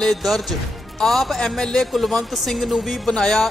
ਮਾਮਲੇ ਦਰਜ। ਆਪ ਐਮਐਲਏ ਕੁਲਵੰਤ ਸਿੰਘ ਨੂੰ ਵੀ ਬਣਾਇਆ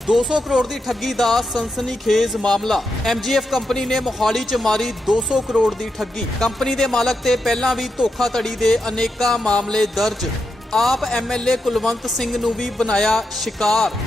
200 ਕਰੋੜ ਦੀ ਠੱਗੀ ਦਾ ਸਨਸਨੀਖੇਜ਼ ਮਾਮਲਾ। ਐਮਜੀਐਫ ਕੰਪਨੀ ਨੇ ਮੋਹਾਲੀ 'ਚ ਮਾਰੀ 200 ਕਰੋੜ ਦੀ ਠੱਗੀ। ਕੰਪਨੀ ਦੇ ਮਾਲਕ ਤੇ ਪਹਿਲਾਂ ਵੀ ਧੋਖਾਧੜੀ ਦੇ ਅਨੇਕਾਂ ਮਾਮਲੇ ਦਰਜ। ਆਪ ਐਮਐਲਏ ਕੁਲਵੰਤ ਸਿੰਘ ਨੂੰ ਵੀ ਬਣਾਇਆ ਸ਼ਿਕਾਰ।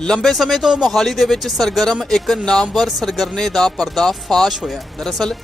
ਲੰਬੇ ਸਮੇਂ ਤੋਂ ਮੋਹਾਲੀ ਦੇ ਵਿੱਚ ਸਰਗਰਮ ਇੱਕ ਨਾਮਵਰ ਸਰਗਰਨੇ ਦਾ ਪਰਦਾ ਫਾਸ਼ ਹੋਇਆ। ਦਰਅਸਲ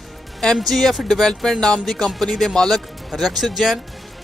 MGF ਡਿਵੈਲਪਮੈਂਟ ਨਾਮ ਦੀ ਕੰਪਨੀ ਦੇ ਮਾਲਕ ਰਕਸ਼ਿਤ ਜੈਨ,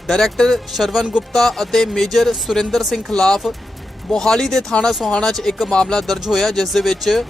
ਡਾਇਰੈਕਟਰ ਸ਼ਰਵਨ ਗੁਪਤਾ ਅਤੇ ਮੇਜਰ ਸੁਰਿੰਦਰ ਸਿੰਘ ਖਿਲਾਫ ਮੋਹਾਲੀ ਦੇ ਥਾਣਾ ਸੋਹਾਣਾ 'ਚ ਇੱਕ ਮਾਮਲਾ ਦਰਜ ਹੋਇਆ, ਜਿਸ ਦੇ ਵਿੱਚ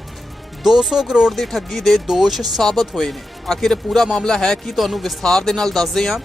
200 ਕਰੋੜ ਦੀ ਠੱਗੀ ਦੇ ਦੋਸ਼ ਸਾਬਤ ਹੋਏ ਨੇ। ਆਖਿਰ ਪੂਰਾ ਮਾਮਲਾ ਹੈ ਕਿ ਤੁਹਾਨੂੰ ਵਿਸਥਾਰ ਦੇ ਨਾਲ ਦੱਸਦੇ ਹਾਂ।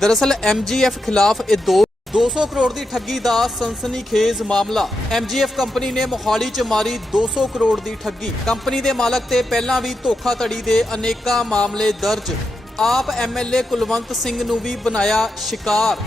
ਦਰਅਸਲ MGF ਖਿਲਾਫ ਇਹ ਦੋ 200 ਕਰੋੜ ਦੀ ਠੱਗੀ ਦਾ ਸਨਸਨੀਖੇਜ਼ ਮਾਮਲਾ। MGF ਕੰਪਨੀ ਨੇ ਮੋਹਾਲੀ 'ਚ ਮਾਰੀ 200 ਕਰੋੜ ਦੀ ਠੱਗੀ। ਕੰਪਨੀ ਦੇ ਮਾਲਕ ਤੇ ਪਹਿਲਾਂ ਵੀ ਧੋਖਾਧੜੀ ਦੇ ਅਨੇਕਾਂ ਮਾਮਲੇ ਦਰਜ। ਆਪ ਐਮਐਲਏ ਕੁਲਵੰਤ ਸਿੰਘ ਨੂੰ ਵੀ ਬਣਾਇਆ ਸ਼ਿਕਾਰ।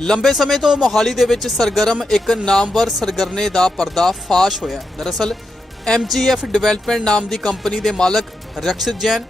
ਲੰਬੇ ਸਮੇਂ ਤੋਂ ਮੋਹਾਲੀ ਦੇ ਵਿੱਚ ਸਰਗਰਮ ਇੱਕ ਨਾਮਵਰ ਸਰਗਰਨੇ ਦਾ ਪਰਦਾ ਫਾਸ਼ ਹੋਇਆ। ਦਰਅਸਲ MGF ਡਿਵੈਲਪਮੈਂਟ ਨਾਮ ਦੀ ਕੰਪਨੀ ਦੇ ਮਾਲਕ ਰਕਸ਼ਿਤ ਜੈਨ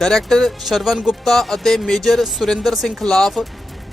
ਡਾਇਰੈਕਟਰ ਸ਼ਰਵਨ ਗੁਪਤਾ ਅਤੇ ਮੇਜਰ ਸੁਰਿੰਦਰ ਸਿੰਘ ਖਿਲਾਫ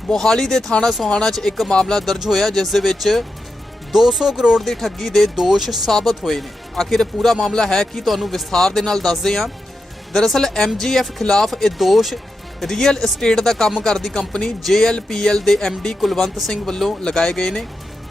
ਮੋਹਾਲੀ ਦੇ ਥਾਣਾ ਸੋਹਾਣਾ 'ਚ ਇੱਕ ਮਾਮਲਾ ਦਰਜ ਹੋਇਆ, ਜਿਸ ਦੇ ਵਿੱਚ 200 ਕਰੋੜ ਦੀ ਠੱਗੀ ਦੇ ਦੋਸ਼ ਸਾਬਤ ਹੋਏ ਨੇ। ਆਖਿਰ ਪੂਰਾ ਮਾਮਲਾ ਹੈ ਕਿ ਤੁਹਾਨੂੰ ਵਿਸਥਾਰ ਦੇ ਨਾਲ ਦੱਸਦੇ ਹਾਂ। ਦਰਅਸਲ MGF ਖਿਲਾਫ ਇਹ ਦੋਸ਼ ਰੀਅਲ ਏਸਟੇਟ ਦਾ ਕੰਮ ਕਰਦੀ ਕੰਪਨੀ JLPL ਦੇ MD ਕੁਲਵੰਤ ਸਿੰਘ ਵੱਲੋਂ ਲਗਾਏ ਗਏ ਨੇ।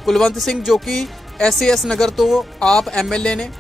ਕੁਲਵੰਤ ਸਿੰਘ ਜੋ ਕਿ SAS ਨਗਰ ਤੋਂ ਆਪ MLA ਨੇ।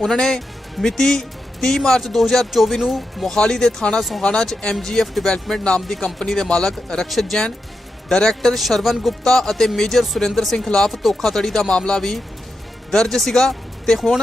ਉਹਨਾਂ ਨੇ ਮਿਤੀ 30 ਮਾਰਚ 2024 ਨੂੰ ਮੋਹਾਲੀ ਦੇ ਥਾਣਾ ਸੋਹਾਣਾ 'ਚ MGF ਡਿਵੈਲਪਮੈਂਟ ਨਾਮ ਦੀ ਕੰਪਨੀ ਦੇ ਮਾਲਕ ਰਕਸ਼ਿਤ ਜੈਨ, ਡਾਇਰੈਕਟਰ ਸ਼ਰਵਨ ਗੁਪਤਾ ਅਤੇ ਮੇਜਰ ਸੁਰਿੰਦਰ ਸਿੰਘ ਖਿਲਾਫ ਧੋਖਾਧੜੀ ਦਾ ਮਾਮਲਾ ਵੀ ਦਰਜ ਸੀਗਾ ਤੇ ਹੁਣ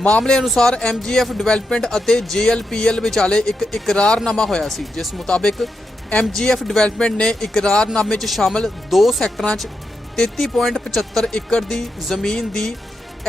ਮਾਮਲੇ ਅਨੁਸਾਰ MGF ਡਿਵੈਲਪਮੈਂਟ ਅਤੇ JLPL ਵਿਚਾਲੇ ਇੱਕ ਇਕਰਾਰਨਾਮਾ ਹੋਇਆ ਸੀ, ਜਿਸ ਮੁਤਾਬਿਕ MGF ਡਿਵੈਲਪਮੈਂਟ ਨੇ ਇਕਰਾਰਨਾਮੇ 'ਚ ਸ਼ਾਮਲ ਦੋ ਸੈਕਟਰਾਂ 'ਚ 33.75 ਏਕੜ ਦੀ ਜ਼ਮੀਨ ਦੀ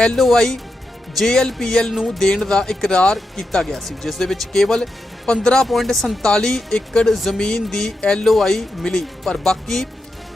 LOI JLPL ਨੂੰ ਦੇਣ ਦਾ ਇਕਰਾਰ ਕੀਤਾ ਗਿਆ ਸੀ, ਜਿਸ ਦੇ ਵਿੱਚ ਕੇਵਲ 15.47 ਏਕੜ ਜ਼ਮੀਨ ਦੀ LOI ਮਿਲੀ, ਪਰ ਬਾਕੀ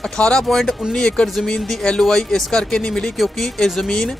18.19 ਏਕੜ ਜ਼ਮੀਨ ਦੀ LOI ਇਸ ਕਰਕੇ ਨਹੀਂ ਮਿਲੀ ਕਿਉਂਕਿ ਇਹ ਜ਼ਮੀਨ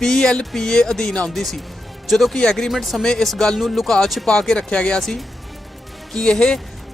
PLPA ਅਧੀਨ ਆਉਂਦੀ ਸੀ। ਜਦੋਂ ਕਿ ਐਗਰੀਮੈਂਟ ਸਮੇਂ ਇਸ ਗੱਲ ਨੂੰ ਲੁਕਾ ਛਿਪਾ ਕੇ ਰੱਖਿਆ ਗਿਆ ਸੀ ਕਿ ਇਹ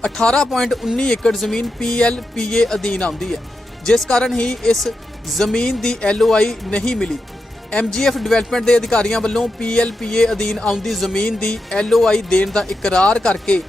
18.19 ਏਕੜ ਜ਼ਮੀਨ PLPA ਅਧੀਨ ਆਉਂਦੀ ਹੈ, ਜਿਸ ਕਾਰਨ ਹੀ ਇਸ ਜ਼ਮੀਨ ਦੀ LOI ਨਹੀਂ ਮਿਲੀ। MGF ਡਿਵੈਲਪਮੈਂਟ ਦੇ ਅਧਿਕਾਰੀਆਂ ਵੱਲੋਂ PLPA ਅਧੀਨ ਆਉਂਦੀ ਜ਼ਮੀਨ ਦੀ LOI ਦੇਣ ਦਾ ਇਕਰਾਰ ਕਰਕੇ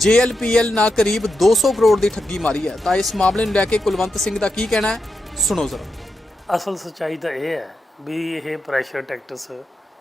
JLPL ਨਾਲ ਕਰੀਬ 200 ਕਰੋੜ ਦੀ ਠੱਗੀ ਮਾਰੀ ਹੈ। ਤਾਂ ਇਸ ਮਾਮਲੇ ਨੂੰ ਲੈ ਕੇ ਕੁਲਵੰਤ ਸਿੰਘ ਦਾ ਕੀ ਕਹਿਣਾ ਹੈ? ਸੁਣੋ ਜ਼ਰਾ। ਅਸਲ ਸਚਾਈ ਤਾਂ ਇਹ ਹੈ ਵੀ ਇਹ ਪ੍ਰੈਸ਼ਰ ਟੈਕਟਸ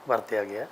ਵਰਤਿਆ ਗਿਆ।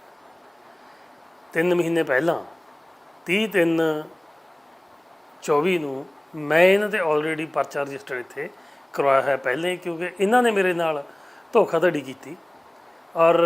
ਤਿੰਨ ਮਹੀਨੇ ਪਹਿਲਾਂ 30 ਤਿੰਨ 24 ਨੂੰ ਮੈਂ ਇਹਨਾਂ ਤੇ ਆਲਰੇਡੀ ਪਰਚਾ ਰਜਿਸਟਰ ਇੱਥੇ ਕਰਵਾਇਆ ਹੋਇਆ ਪਹਿਲੇ, ਕਿਉਂਕਿ ਇਹਨਾਂ ਨੇ ਮੇਰੇ ਨਾਲ ਧੋਖਾਧੜੀ ਕੀਤੀ। ਔਰ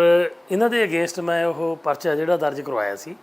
ਇਹਨਾਂ ਦੇ ਅਗੇਂਸਟ ਮੈਂ ਉਹ ਪਰਚਾ ਜਿਹੜਾ ਦਰਜ ਕਰਵਾਇਆ ਸੀ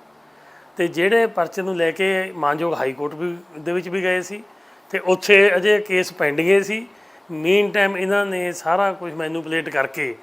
ਤੇ ਜਿਹੜੇ ਪਰਚੇ ਨੂੰ ਲੈ ਕੇ ਮਾਨਯੋਗ ਹਾਈ ਕੋਰਟ ਵੀ ਦੇ ਵਿੱਚ ਵੀ ਗਏ ਸੀ ਤੇ ਉੱਥੇ ਅਜੇ ਕੇਸ ਪੈਂਡਿੰਗ ਸੀ। ਮੀਨ ਟਾਈਮ ਇਹਨਾਂ ਨੇ ਸਾਰਾ ਕੁਝ ਮੈਨੂਪੂਲੇਟ ਕਰਕੇ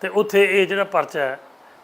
ਤੇ ਉੱਥੇ ਇਹ ਜਿਹੜਾ ਪਰਚਾ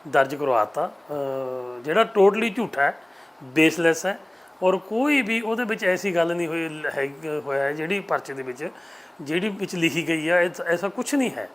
ਦਰਜ ਕਰਵਾਤਾ। ਅਹ ਜਿਹੜਾ ਟੋਟਲੀ ਝੂਠਾ ਹੈ ਬੇਸਲੈਸ ਹੈ ਔਰ ਕੋਈ ਵੀ ਉਹਦੇ ਵਿੱਚ ਐਸੀ ਗੱਲ ਨਹੀਂ ਹੋਈ ਹੈ ਹੋਇਆ ਜਿਹੜੀ ਪਰਚੇ ਦੇ ਵਿੱਚ ਜਿਹੜੀ ਵਿੱਚ ਲਿਖੀ ਗਈ ਆ ਐਸਾ ਕੁਝ ਨਹੀਂ ਹੈ।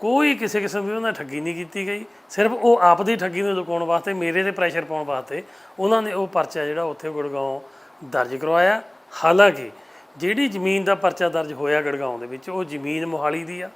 ਕੋਈ ਕਿਸੇ ਕਿਸਮ ਦੀ ਉਹਨਾਂ ਨਾਲ ਠੱਗੀ ਨਹੀਂ ਕੀਤੀ ਗਈ। ਸਿਰਫ ਉਹ ਆਪ ਦੀ ਠੱਗੀ ਨੂੰ ਲੁਕਾਉਣ ਵਾਸਤੇ ਮੇਰੇ ਤੇ ਪ੍ਰੈਸ਼ਰ ਪਾਉਣ ਵਾਸਤੇ ਉਹਨਾਂ ਨੇ ਉਹ ਪਰਚਾ ਜਿਹੜਾ ਉੱਥੇ ਗੁੜਗਾਉਂ ਦਰਜ ਕਰਵਾਇਆ। ਹਾਲਾਂਕਿ ਜਿਹੜੀ ਜ਼ਮੀਨ ਦਾ ਪਰਚਾ ਦਰਜ ਹੋਇਆ ਗੜਗਾਉਂ ਦੇ ਵਿੱਚ ਉਹ ਜ਼ਮੀਨ ਮੋਹਾਲੀ ਦੀ ਆ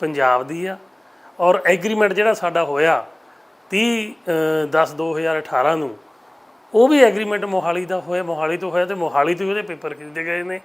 ਪੰਜਾਬ ਦੀ ਆ ਔਰ ਐਗਰੀਮੈਂਟ ਜਿਹੜਾ ਸਾਡਾ ਹੋਇਆ 30 ਅ, 10 2018 ਨੂੰ ਉਹ ਵੀ ਐਗਰੀਮੈਂਟ ਮੋਹਾਲੀ ਦਾ ਹੋਇਆ ਮੋਹਾਲੀ ਤੋਂ ਹੋਇਆ ਤੇ ਮੋਹਾਲੀ ਤੋਂ ਹੀ ਉਹਦੇ ਪੇਪਰ ਖਰੀਦੇ ਗਏ ਨੇ।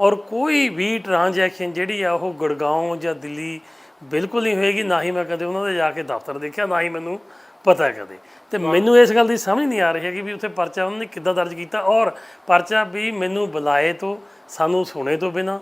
ਔਰ ਕੋਈ ਵੀ ਟ੍ਰਾਂਜੈਕਸ਼ਨ ਜਿਹੜੀ ਆ ਉਹ ਗੁੜਗਾਉਂ ਜਾਂ ਦਿੱਲੀ ਬਿਲਕੁਲ ਨਹੀਂ ਹੋਏਗੀ ਨਾ ਹੀ ਮੈਂ ਕਦੇ ਉਹਨਾਂ ਦੇ ਜਾ ਕੇ ਦਫ਼ਤਰ ਦੇਖਿਆ ਨਾ ਹੀ ਮੈਨੂੰ ਪਤਾ ਕਦੇ। ਤੇ ਮੈਨੂੰ ਇਸ ਗੱਲ ਦੀ ਸਮਝ ਨਹੀਂ ਆ ਰਹੀ ਹੈ ਕਿ ਵੀ ਉੱਥੇ ਪਰਚਾ ਉਹਨਾਂ ਨੇ ਕਿੱਦਾਂ ਦਰਜ ਕੀਤਾ ਔਰ ਪਰਚਾ ਵੀ ਮੈਨੂੰ ਬੁਲਾਏ ਤੋਂ ਸਾਨੂੰ ਸੁਣੇ ਤੋਂ ਬਿਨਾ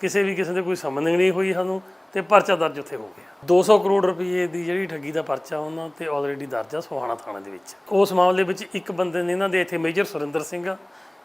ਕਿਸੇ ਵੀ ਕਿਸੇ ਦੇ ਕੋਈ ਸਮਝ ਨਹੀਂ ਹੋਈ ਸਾਨੂੰ ਤੇ ਪਰਚਾ ਦਰਜ ਉੱਥੇ ਹੋ ਗਿਆ। 200 ਕਰੋੜ ਰੁਪਏ ਦੀ ਜਿਹੜੀ ਠੱਗੀ ਦਾ ਪਰਚਾ ਉਹਨਾਂ ਤੇ ਆਲਰੇਡੀ ਦਰਜ ਆ ਸੋਹਾਣਾ ਥਾਣੇ ਦੇ ਵਿੱਚ। ਉਸ ਮਾਮਲੇ ਵਿੱਚ ਇੱਕ ਬੰਦੇ ਨੇ ਇਹਨਾਂ ਦੇ ਇੱਥੇ ਮੇਜਰ ਸੁਰਿੰਦਰ ਸਿੰਘ ਆ,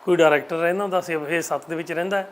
ਕੋਈ ਡਾਇਰੈਕਟਰ ਹੈ ਇਹਨਾਂ ਦਾ ਸੇਵੇ 7 ਦੇ ਵਿੱਚ ਰਹਿੰਦਾ ਹੈ।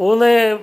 ਉਹਨੇ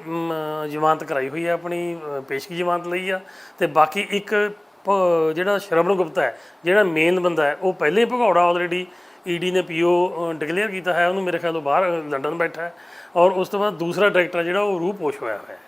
ਜ਼ਮਾਨਤ ਕਰਾਈ ਹੋਈ ਹੈ ਆਪਣੀ ਪੇਸ਼ਗੀ ਜ਼ਮਾਨਤ ਲਈ ਆ। ਤੇ ਬਾਕੀ ਇੱਕ ਪ- ਜਿਹੜਾ ਸ਼ਰਵਣ ਗੁਪਤਾ ਹੈ, ਜਿਹੜਾ ਮੇਨ ਬੰਦਾ ਹੈ, ਉਹ ਪਹਿਲੇ ਹੀ ਭਗੌੜਾ ਆਲਰੇਡੀ ਈਡੀ ਨੇ ਪੀਓ ਡਿਕਲੇਅਰ ਕੀਤਾ ਹੈ, ਉਹਨੂੰ ਮੇਰੇ ਖਿਆਲੋਂ ਬਾਹਰ ਲੰਡਨ ਬੈਠਾ ਹੈ। ਔਰ ਉਸ ਤੋਂ ਬਾਅਦ ਦੂਸਰਾ ਡਾਇਰੈਕਟਰ ਜਿਹੜਾ, ਉਹ ਰੂਪ ਹੋਸ਼ ਹੋਇਆ ਹੋਇਆ ਹੈ।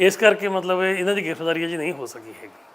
ਇਸ ਕਰਕੇ ਮਤਲਬ ਇਹਨਾਂ ਦੀ ਗ੍ਰਿਫਤਾਰੀ ਅਜੇ ਨਹੀਂ ਹੋ ਸਕੀ ਹੈਗੀ।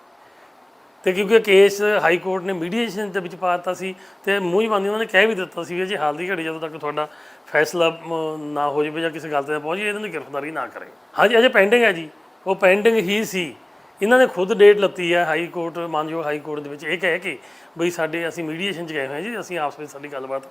ਤੇ ਕਿਉਂਕਿ ਕੇਸ ਹਾਈ ਕੋਰਟ ਨੇ ਮੀਡੀਏਸ਼ਨ ਦੇ ਵਿੱਚ ਪਾ ਦਿੱਤਾ ਸੀ ਤੇ ਮੂੰਹ ਹੀ ਬੰਦੀ ਉਹਨਾਂ ਨੇ ਕਹਿ ਵੀ ਦਿੱਤਾ ਸੀ ਵੀ ਜੇ ਹਾਲ ਦੀ ਘੜੀ ਜਦੋਂ ਤੱਕ ਤੁਹਾਡਾ ਫੈਸਲਾ ਨਾ ਹੋ ਜਾਵੇ ਜਾਂ ਕਿਸੇ ਗੱਲ ਤੇ ਪਹੁੰਚ ਜਾਵੇ, ਇਹਨਾਂ ਦੀ ਗ੍ਰਿਫਤਾਰੀ ਨਾ ਕਰੇ। ਹਾਂਜੀ, ਅਜੇ ਪੈਂਡਿੰਗ ਹੈ ਜੀ। ਉਹ ਪੈਂਡਿੰਗ ਹੀ ਸੀ। ਇਹਨਾਂ ਨੇ ਖੁਦ ਡੇਟ ਲੱਤੀ ਹੈ ਹਾਈ ਕੋਰਟ ਮਾਨਯੋਗ ਹਾਈ ਕੋਰਟ ਦੇ ਵਿੱਚ। ਇਹ ਕਹਿ ਕੇ ਬਈ ਸਾਡੇ ਅਸੀਂ ਮੀਡੀਏਸ਼ਨ 'ਚ ਗਏ ਹੋਏ ਹਾਂ ਜੀ, ਅਸੀਂ ਆਪਸ ਵਿੱਚ ਸਾਡੀ ਗੱਲਬਾਤ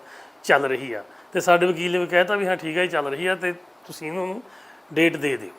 ਚੱਲ ਰਹੀ ਆ। ਤੇ ਸਾਡੇ ਵਕੀਲ ਨੇ ਵੀ ਕਹਿਤਾ ਵੀ ਹਾਂ, ਠੀਕ ਹੈ ਜੀ, ਚੱਲ ਰਹੀ ਆ ਤੇ ਤੁਸੀਂ ਇਹਨਾਂ ਨੂੰ ਡੇਟ ਦੇ ਦਿਓ।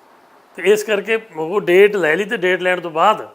ਤੇ ਇਸ ਕਰਕੇ ਉਹ ਡੇਟ ਲੈ ਲਈ ਤੇ ਡੇਟ ਲੈਣ ਤੋਂ ਬਾਅਦ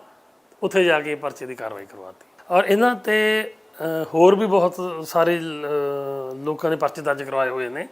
ਉੱਥੇ ਜਾ ਕੇ ਪਰਚੇ ਦੀ ਕਾਰਵਾਈ ਕਰਵਾਤੀ। ਔਰ ਇਹਨਾਂ ਤੇ ਹੋਰ ਵੀ ਬਹੁਤ ਸਾਰੇ ਲੋਕਾਂ ਨੇ ਪਰਚੇ ਦਰਜ ਕਰਵਾਏ ਹੋਏ ਨੇ।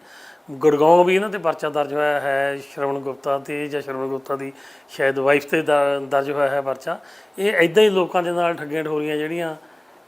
ਗੁੜਗਾਉਂ ਵੀ ਇਹਨਾਂ ਤੇ ਪਰਚਾ ਦਰਜ ਹੋਇਆ ਹੈ, ਸ਼ਰਵਣ ਗੁਪਤਾ ਤੇ ਜਾਂ ਸ਼ਰਵਣ ਗੁਪਤਾ ਦੀ ਸ਼ਾਇਦ ਵਾਈਫ ਤੇ ਦਰ- ਦਰਜ ਹੋਇਆ ਹੈ ਪਰਚਾ। ਇਹ ਐਦਾਂ ਹੀ ਲੋਕਾਂ ਦੇ ਨਾਲ ਠੱਗੀਆਂ ਠੋਰੀਆਂ ਜਿਹੜੀਆਂ,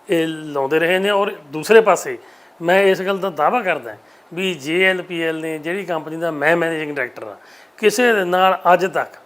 ਇਹ ਲਾਉਂਦੇ ਰਹੇ ਨੇ ਔਰ ਦੂਸਰੇ ਪਾਸੇ ਮੈਂ ਇਸ ਗੱਲ ਦਾ ਦਾਅਵਾ ਕਰਦਾ ਵੀ JLPL ਨੇ ਜਿਹੜੀ ਕੰਪਨੀ ਦਾ ਮੈਂ ਮੈਨੇਜਿੰਗ ਡਾਇਰੈਕਟਰ ਆ ਕਿਸੇ ਦੇ ਨਾਲ ਅੱਜ ਤੱਕ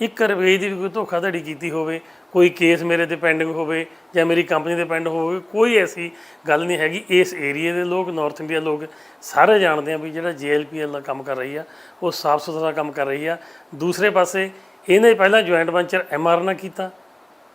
ਇੱਕ ਰੁਪਏ ਦੀ ਵੀ ਕੋਈ ਧੋਖਾਧੜੀ ਕੀਤੀ ਹੋਵੇ ਕੋਈ ਕੇਸ ਮੇਰੇ ਤੇ ਪੈਂਡਿੰਗ ਹੋਵੇ ਜਾਂ ਮੇਰੀ ਕੰਪਨੀ ਤੇ ਪੈਂਡ ਹੋਵੇ, ਕੋਈ ਐਸੀ ਗੱਲ ਨਹੀਂ ਹੈਗੀ। ਇਸ ਏਰੀਏ ਦੇ ਲੋਕ ਨਾਰਥ ਇੰਡੀਆ ਲੋਕ ਸਾਰੇ ਜਾਣਦੇ ਆ ਵੀ ਜਿਹੜਾ JLPL ਦਾ ਕੰਮ ਕਰ ਰਹੀ ਆ, ਉਹ ਸਾਫ਼ ਸੁਥਰਾ ਕੰਮ ਕਰ ਰਹੀ ਆ। ਦੂਸਰੇ ਪਾਸੇ ਇਹਨੇ ਪਹਿਲਾਂ ਜੁਆਇੰਟ ਵੈਂਚਰ ਐਮਆਰ ਨਾਲ ਕੀਤਾ।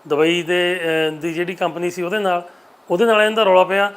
ਦੁਬਈ ਦੇ ਦੀ ਜਿਹੜੀ ਕੰਪਨੀ ਸੀ ਉਹਦੇ ਨਾਲ ਉਹਦੇ ਨਾਲ ਇਹਦਾ ਰੌਲਾ ਪਿਆ।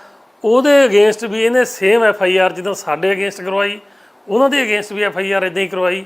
ਉਹਦੇ ਅਗੇਂਸਟ ਵੀ ਇਹਨੇ ਸੇਮ ਐਫ ਆਈ ਆਰ ਜਿੱਦਾਂ ਸਾਡੇ ਅਗੇਂਸਟ ਕਰਵਾਈ, ਉਹਨਾਂ ਦੇ ਅਗੇਂਸਟ ਵੀ ਐਫ ਆਈ ਆਰ ਇਦਾਂ ਹੀ ਕਰਵਾਈ,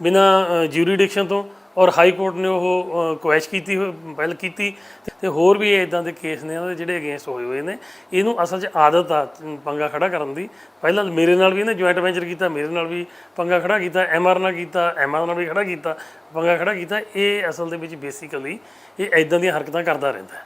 ਬਿਨਾ ਜੂਰੀਡਿਕਸ਼ਨ ਤੋਂ। ਔਰ ਹਾਈ ਕੋਰਟ ਨੇ ਉਹ ਕੁਐਸ਼ ਕੀਤੀ ਹੋਈ- ਪਹਿਲ ਕੀਤੀ ਤੇ ਹੋਰ ਵੀ ਇਦਾਂ ਦੇ ਕੇਸ ਨੇ ਉਹਦੇ ਜਿਹੜੇ ਅਗੇਂਸਟ ਹੋਏ ਹੋਏ ਨੇ। ਇਹਨੂੰ ਅਸਲ 'ਚ ਆਦਤ ਆ ਪੰਗਾ ਖੜਾ ਕਰਨ ਦੀ। ਪਹਿਲਾਂ ਮੇਰੇ ਨਾਲ ਵੀ ਇਹਨੇ ਜੁਆਇੰਟ ਵੈਂਚਰ ਕੀਤਾ ਮੇਰੇ ਨਾਲ ਵੀ ਪੰਗਾ ਖੜਾ ਕੀਤਾ ਐਮਆਰ ਨਾਲ ਕੀਤਾ ਐਮਆਰ ਨਾਲ ਵੀ ਖੜਾ ਕੀਤਾ ਪੰਗਾ ਖੜਾ ਕੀਤਾ। ਇਹ ਅਸਲ ਦੇ ਵਿੱਚ ਬੇਸਿਕਲੀ ਇਹ ਇਦਾਂ ਦੀਆਂ ਹਰਕਤਾਂ ਕਰਦਾ ਰਹਿੰਦਾ ਹੈ।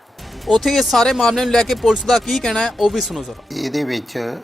ਉੱਥੇ ਇਸ ਸਾਰੇ ਮਾਮਲੇ ਨੂੰ ਲੈ ਕੇ ਪੁਲਿਸ ਦਾ ਕੀ ਕਹਿਣਾ ਹੈ ਉਹ ਵੀ ਸੁਣੋ ਜ਼ਰਾ। ਇਹਦੇ ਵਿੱਚ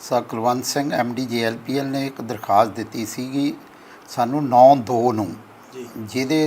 sir Kulwant Singh MD JLPL ਨੇ ਇੱਕ ਦਰਖਾਸਤ ਦਿੱਤੀ ਸੀਗੀ ਸਾਨੂੰ 9/2 ਨੂੰ ਜਿਹਦੇ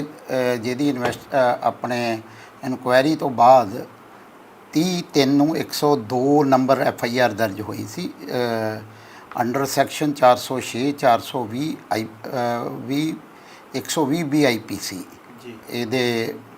ਜਿਹਦੀ ਇਨਵੈਸਟ ਆਪਣੇ ਇਨਕੁਆਇਰੀ ਤੋਂ ਬਾਅਦ 30/3 ਨੂੰ 102 ਨੰਬਰ ਐਫ ਆਈ ਆਰ ਦਰਜ ਹੋਈ ਸੀ ਅੰਡਰ ਸੈਕਸ਼ਨ 406 420 ਆਈ 20 120 ਬੀ ਆਈ ਪੀ ਸੀ ਇਹਦੇ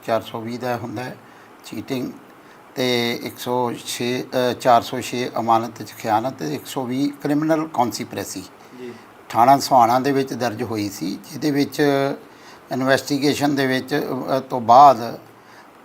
420 ਦਾ ਹੁੰਦਾ ਹੈ ਚੀਟਿੰਗ ਤੇ 106 ਅ, 406 ਅਮਾਨਤ ਚ ਖਿਆਨਤ ਤੇ 120 ਕ੍ਰਿਮੀਨਲ ਕੌਨਸੀਪ੍ਰੇਸੀ ਥਾਣਾ ਸੁਹਾਣਾ ਦੇ ਵਿੱਚ ਦਰਜ ਹੋਈ ਸੀ ਜਿਹਦੇ ਵਿੱਚ ਇਨਵੈਸਟੀਗੇਸ਼ਨ ਦੇ ਵਿੱਚ ਅ, ਤੋਂ ਬਾਅਦ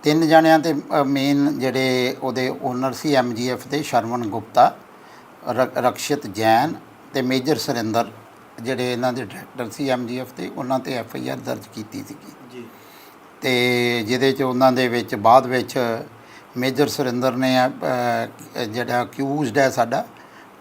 ਤਿੰਨ ਜਣਿਆਂ ਤੇ ਮੇਨ ਜਿਹੜੇ ਉਹਦੇ ਓਨਰ ਸੀ ਐਮਜੀਐਫ ਦੇ ਸ਼ਰਮਨ ਗੁਪਤਾ ਰ- ਰਕਸ਼ਿਤ ਜੈਨ ਤੇ ਮੇਜਰ ਸੁਰਿੰਦਰ ਜਿਹੜੇ ਇਹਨਾਂ ਦੇ ਡਾਇਰੈਕਟਰ ਸੀ ਐਮਜੀਐਫ ਦੇ ਉਹਨਾਂ ਤੇ ਐਫ ਆਈ ਆਰ ਦਰਜ ਕੀਤੀ ਸੀਗੀ। ਜੀ। ਤੇ ਜਿਹਦੇ ਚ ਉਹਨਾਂ ਦੇ ਵਿੱਚ ਬਾਅਦ ਵਿੱਚ ਮੇਜਰ ਸੁਰਿੰਦਰ ਨੇ ਅਹ, ਜਿਹੜਾ ਅਕਿਊਜ਼ਡ ਹੈ ਸਾਡਾ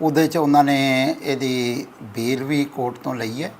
ਉਹਦੇ ਚ ਉਹਨਾਂ ਨੇ ਇਹਦੀ ਬੇਲ ਵੀ ਕੋਰਟ ਤੋਂ ਲਈ ਹੈ।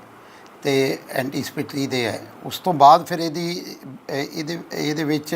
ਤੇ ਐਂਟੀਸਪੈਕਟਰੀ ਦੇ ਹੈ ਉਸ ਤੋਂ ਬਾਅਦ ਫਿਰ ਇਹਦੀ ਇਹਦੇ ਇਹਦੇ ਵਿੱਚ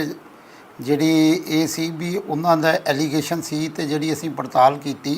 ਜਿਹੜੀ ਇਹ ਸੀ ਵੀ ਉਹਨਾਂ ਦਾ ਐਲੀਗੇਸ਼ਨ ਸੀ ਤੇ ਜਿਹੜੀ ਅਸੀਂ ਪੜਤਾਲ ਕੀਤੀ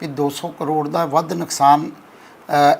ਵੀ 200 ਕਰੋੜ ਦਾ ਵੱਧ ਨੁਕਸਾਨ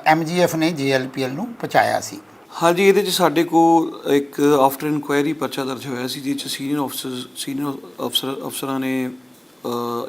ਐਮਜੀਐਫ ਨੇ ਜੀਐਲਪੀਐਲ ਨੂੰ ਪਹੁੰਚਾਇਆ ਸੀ। ਹਾਂਜੀ, ਇਹਦੇ ਚ ਸਾਡੇ ਕੋਲ ਇੱਕ ਆਫਟਰ ਇਨਕੁਆਇਰੀ ਪਰਚਾ ਦਰਜ ਹੋਇਆ ਸੀ ਜਿਸ ਚ ਸੀਨੀਅਰ ਅਫਸਰ ਸੀਨੀਅਰ ਅਫਸਰ ਅਫਸਰਾਂ ਨੇ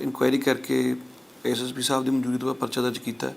ਇਨਕੁਆਇਰੀ ਕਰਕੇ ਐਸਐਸਪੀ ਸਾਹਿਬ ਦੀ ਮਨਜ਼ੂਰੀ ਤੋਂ ਪਰਚਾ ਦਰਜ ਕੀਤਾ।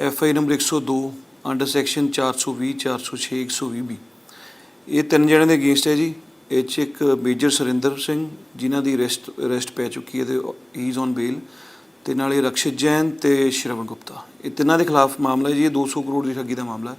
F I number 102 under section 420 406 120 B ਇਹ ਤਿੰਨ ਜਣਿਆਂ ਦੇ ਅਗੇਂਸਟ ਹੈ ਜੀ। ਇਹ 'ਚ ਇੱਕ ਮੇਜਰ ਸੁਰਿੰਦਰ ਸਿੰਘ, ਜਿਨ੍ਹਾਂ ਦੀ ਅਰੈਸਟ ਅਰੈਸਟ ਪੈ ਚੁੱਕੀ ਹੈ ਤੇ ਹੀ ਇਜ਼ ਔਨ ਬੇਲ ਤੇ ਨਾਲੇ ਰਕਸ਼ਿਤ ਜੈਨ ਤੇ ਸ਼ਰਵਣ ਗੁਪਤਾ। ਇਹ ਤਿੰਨਾਂ ਦੇ ਖਿਲਾਫ ਮਾਮਲਾ ਹੈ ਜੀ। ਇਹ 200 ਕਰੋੜ ਦੀ ਠੱਗੀ ਦਾ ਮਾਮਲਾ ਹੈ।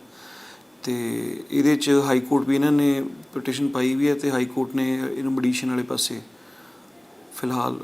ਤੇ ਇਹਦੇ ਚ ਹਾਈ ਕੋਰਟ ਵੀ ਇਹਨਾਂ ਨੇ ਪਟੀਸ਼ਨ ਪਾਈ ਵੀ ਹੈ ਤੇ ਹਾਈ ਕੋਰਟ ਨੇ ਇਹਨੂੰ ਮੈਡੀਸ਼ਨ ਵਾਲੇ ਪਾਸੇ ਫਿਲਹਾਲ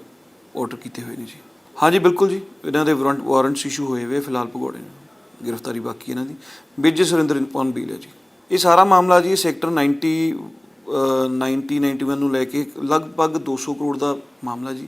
ਆਰਡਰ ਕੀਤੇ ਹੋਏ ਨੇ ਜੀ। ਹਾਂਜੀ ਬਿਲਕੁਲ ਜੀ। ਇਹਨਾਂ ਦੇ ਵਾਰੰਟ ਵਾਰੰਟਸ ਇਸ਼ੂ ਹੋਏ ਹੋਏ ਫਿਲਹਾਲ ਭਗੌੜੇ ਨੇ। ਗ੍ਰਿਫਤਾਰੀ ਬਾਕੀ ਇਹਨਾਂ ਦੀ। ਵਿਜੇ ਸੁਰਿੰਦਰ ਔਨ ਬੀਲ ਹੈ ਜੀ? ਇਹ ਸਾਰਾ ਮਾਮਲਾ ਜੀ ਸੈਕਟਰ 90 ਅਹ 90 91 ਨੂੰ ਲੈ ਕੇ ਲਗਭਗ 200 ਕਰੋੜ ਦਾ ਮਾਮਲਾ ਜੀ,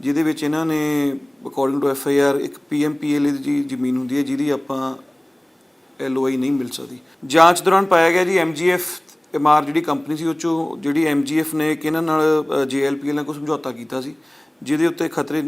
ਜਿਹਦੇ ਵਿੱਚ ਇਹਨਾਂ ਨੇ according to F I R ਇੱਕ ਪੀ ਐੱਮ ਪੀ ਪੀਐਮਪੀਐਲ ਦੀ ਜ਼ਮੀਨ ਹੁੰਦੀ ਹੈ, ਜਿਹਦੀ ਆਪਾਂ ਐੱਲ ਓ ਆਈ ਨਹੀਂ ਮਿਲ ਸਕਦੀ। ਜਾਂਚ ਦੌਰਾਨ ਪਾਇਆ ਗਿਆ ਜੀ ਐਮਜੀਐਫ ਐਮਆਰ ਜਿਹੜੀ ਕੰਪਨੀ ਸੀ, ਉਹ ਚੋਂ ਜਿਹੜੀ ਐਮਜੀਐਫ ਨੇ ਕਿਹਨਾਂ ਨਾਲ ਜੇਐਲਪੀਐਲ ਨਾਲ ਕੋਈ ਸਮਝੌਤਾ ਕੀਤਾ ਸੀ, ਜਿਹਦੇ ਉੱਤੇ ਖਤਰੇ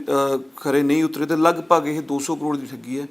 ਖਰੇ ਨਹੀਂ ਉਤਰੇ ਤੇ ਲਗਭਗ ਇਹ 200 ਕਰੋੜ ਦੀ ਠੱਗੀ ਹੈ।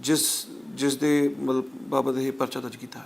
ਜਿਸ ਜਿਸ ਦੇ ਮਤਲਬ ਬਾਬਤ ਇਹ ਪਰਚਾ ਦਰਜ ਕੀਤਾ ਹੈ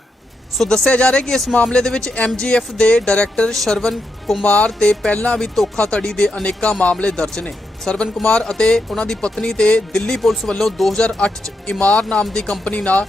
ਸੋ ਦੱਸਿਆ ਜਾ ਰਿਹਾ ਕਿ ਇਸ ਮਾਮਲੇ ਦੇ ਵਿੱਚ ਐਮਜੀਐਫ ਦੇ ਡਾਇਰੈਕਟਰ ਸ਼ਰਵਨ ਕੁਮਾਰ ਤੇ ਪਹਿਲਾਂ ਵੀ ਧੋਖਾਧੜੀ ਦੇ ਅਨੇਕਾਂ ਮਾਮਲੇ ਦਰਜ ਨੇ। ਸਰਵਨ ਕੁਮਾਰ ਅਤੇ ਉਹਨਾਂ ਦੀ ਪਤਨੀ ਤੇ ਦਿੱਲੀ ਪੁਲਿਸ ਵੱਲੋਂ 2008 ਚ ਇਮਾਰ ਨਾਮ ਦੀ ਕੰਪਨੀ ਨਾਲ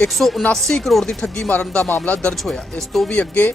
179 ਕਰੋੜ ਦੀ ਠੱਗੀ ਮਾਰਨ ਦਾ ਮਾਮਲਾ ਦਰਜ ਹੋਇਆ। ਇਸ ਤੋਂ ਵੀ ਅੱਗੇ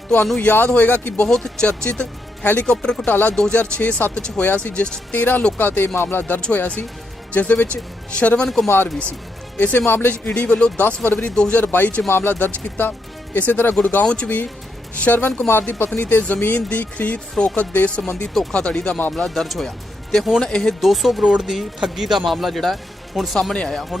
ਤੁਹਾਨੂੰ ਯਾਦ ਹੋਏਗਾ ਕਿ ਬਹੁਤ ਚਰਚਿਤ ਹੈਲੀਕਾਪਟਰ ਘੁਟਾਲਾ 2006-7 ਚ ਹੋਇਆ ਸੀ, ਜਿਸ 'ਚ 13 ਲੋਕਾਂ ਤੇ ਮਾਮਲਾ ਦਰਜ ਹੋਇਆ ਸੀ। ਜਿਸ ਦੇ ਵਿੱਚ ਸ਼ਰਵਨ ਕੁਮਾਰ ਵੀ ਸੀ। ਇਸੇ ਮਾਮਲੇ 'ਚ ਈਡੀ ਵੱਲੋਂ 10 ਫਰਵਰੀ 2022 ਚ ਮਾਮਲਾ ਦਰਜ ਕੀਤਾ। ਇਸੇ ਤਰ੍ਹਾਂ ਗੁੜਗਾਉਂ 'ਚ ਵੀ ਸ਼ਰਵਨ ਕੁਮਾਰ ਦੀ ਪਤਨੀ ਤੇ ਜ਼ਮੀਨ ਦੀ ਖਰੀਦ ਫਰੋਖਤ ਦੇ ਸੰਬੰਧੀ ਧੋਖਾਧੜੀ ਦਾ ਮਾਮਲਾ ਦਰਜ ਹੋਇਆ। ਤੇ ਹੁਣ ਇਹ 200 ਕਰੋੜ ਦੀ ਠੱਗੀ ਦਾ ਮਾਮਲਾ ਜਿਹੜਾ ਹੁਣ ਸਾਹਮਣੇ ਆਇਆ। ਹੁਣ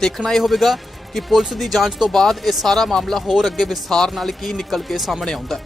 ਦੇਖਣਾ ਇਹ ਹੋਵੇਗਾ ਕਿ ਪੁਲਿਸ ਦੀ ਜਾਂਚ ਤੋਂ ਬਾਅਦ ਇਹ ਸਾਰਾ ਮਾਮਲਾ ਹੋਰ ਅੱਗੇ ਵਿਸਥਾਰ ਨਾਲ ਕੀ ਨਿਕਲ ਕੇ ਸਾਹਮਣੇ ਆਉਂਦਾ ਹੈ।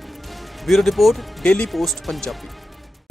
Bureau report, daily post, Punjabi.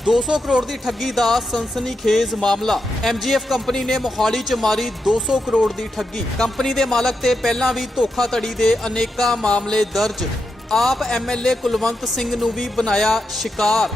200 crore ਦੀ ਠੱਗੀ ਦਾ ਸਨਸਨੀਖੇਜ਼ ਮਾਮਲਾ। MGF ਕੰਪਨੀ ਨੇ ਮੋਹਾਲੀ 'ਚ ਮਾਰੀ 200 ਕਰੋੜ ਦੀ ਠੱਗੀ। ਕੰਪਨੀ ਦੇ ਮਾਲਕ ਤੇ ਪਹਿਲਾਂ ਵੀ ਧੋਖਾਧੜੀ ਦੇ ਅਨੇਕਾਂ ਮਾਮਲੇ ਦਰਜ। ਆਪ ਐਮਐਲਏ ਕੁਲਵੰਤ ਸਿੰਘ ਨੂੰ ਵੀ ਬਣਾਇਆ ਸ਼ਿਕਾਰ।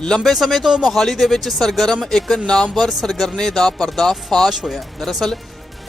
ਲੰਬੇ ਸਮੇਂ ਤੋਂ ਮੋਹਾਲੀ ਦੇ ਵਿੱਚ ਸਰਗਰਮ ਇੱਕ ਨਾਮਵਰ ਸਰਗਰਨੇ ਦਾ ਪਰਦਾ ਫਾਸ਼ ਹੋਇਆ। ਦਰਅਸਲ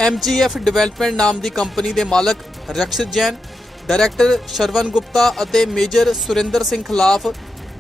MGF ਡਿਵੈਲਪਮੈਂਟ ਨਾਮ ਦੀ ਕੰਪਨੀ ਦੇ ਮਾਲਕ ਰਕਸ਼ਿਤ ਜੈਨ ਡਾਇਰੈਕਟਰ ਸ਼ਰਵਨ ਗੁਪਤਾ ਅਤੇ ਮੇਜਰ ਸੁਰਿੰਦਰ ਸਿੰਘ ਖਿਲਾਫ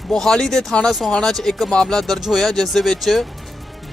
ਮੋਹਾਲੀ ਦੇ ਥਾਣਾ ਸੋਹਾਣਾ 'ਚ ਇੱਕ ਮਾਮਲਾ ਦਰਜ ਹੋਇਆ, ਜਿਸ ਦੇ ਵਿੱਚ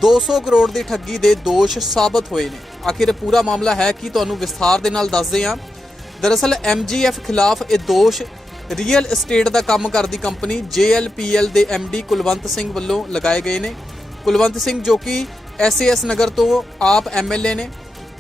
200 ਕਰੋੜ ਦੀ ਠੱਗੀ ਦੇ ਦੋਸ਼ ਸਾਬਤ ਹੋਏ ਨੇ। ਆਖਿਰ ਪੂਰਾ ਮਾਮਲਾ ਹੈ ਕਿ ਤੁਹਾਨੂੰ ਵਿਸਥਾਰ ਦੇ ਨਾਲ ਦੱਸਦੇ ਹਾਂ। ਦਰਅਸਲ MGF ਖਿਲਾਫ ਇਹ ਦੋਸ਼ ਰੀਅਲ ਏਸਟੇਟ ਦਾ ਕੰਮ ਕਰਦੀ ਕੰਪਨੀ JLPL ਦੇ MD ਕੁਲਵੰਤ ਸਿੰਘ ਵੱਲੋਂ ਲਗਾਏ ਗਏ ਨੇ। ਕੁਲਵੰਤ ਸਿੰਘ ਜੋ ਕਿ SAS ਨਗਰ ਤੋਂ ਆਪ MLA ਨੇ।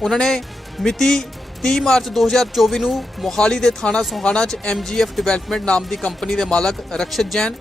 ਉਹਨਾਂ ਨੇ ਮਿਤੀ 30 ਮਾਰਚ 2024 ਨੂੰ ਮੋਹਾਲੀ ਦੇ ਥਾਣਾ ਸੋਹਾਣਾ 'ਚ MGF ਡਿਵੈਲਪਮੈਂਟ ਨਾਮ ਦੀ ਕੰਪਨੀ ਦੇ ਮਾਲਕ ਰਕਸ਼ਿਤ ਜੈਨ,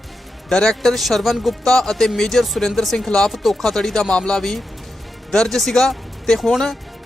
ਡਾਇਰੈਕਟਰ ਸ਼ਰਵਨ ਗੁਪਤਾ ਅਤੇ ਮੇਜਰ ਸੁਰਿੰਦਰ ਸਿੰਘ ਖਿਲਾਫ ਧੋਖਾਧੜੀ ਦਾ ਮਾਮਲਾ ਵੀ ਦਰਜ ਸੀਗਾ ਤੇ ਹੁਣ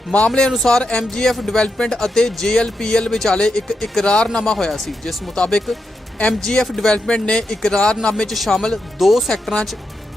ਮਾਮਲੇ ਅਨੁਸਾਰ MGF ਡਿਵੈਲਪਮੈਂਟ ਅਤੇ JLPL ਵਿਚਾਲੇ ਇੱਕ ਇਕਰਾਰਨਾਮਾ ਹੋਇਆ ਸੀ, ਜਿਸ ਮੁਤਾਬਕ MGF ਡਿਵੈਲਪਮੈਂਟ ਨੇ ਇਕਰਾਰਨਾਮੇ 'ਚ ਸ਼ਾਮਲ ਦੋ ਸੈਕਟਰਾਂ 'ਚ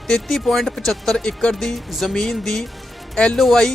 33.75 ਏਕੜ ਦੀ ਜ਼ਮੀਨ ਦੀ LOI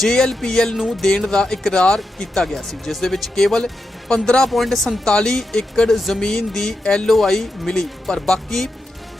JLPL ਨੂੰ ਦੇਣ ਦਾ ਇਕਰਾਰ ਕੀਤਾ ਗਿਆ ਸੀ, ਜਿਸ ਦੇ ਵਿੱਚ ਕੇਵਲ 15.47 ਏਕੜ ਜ਼ਮੀਨ ਦੀ LOI ਮਿਲੀ, ਪਰ ਬਾਕੀ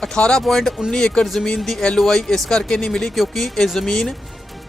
18.19 ਏਕੜ ਜ਼ਮੀਨ ਦੀ LOI ਇਸ ਕਰਕੇ ਨਹੀਂ ਮਿਲੀ ਕਿਉਂਕਿ ਇਹ ਜ਼ਮੀਨ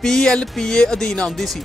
PLPA ਅਧੀਨ ਆਉਂਦੀ ਸੀ।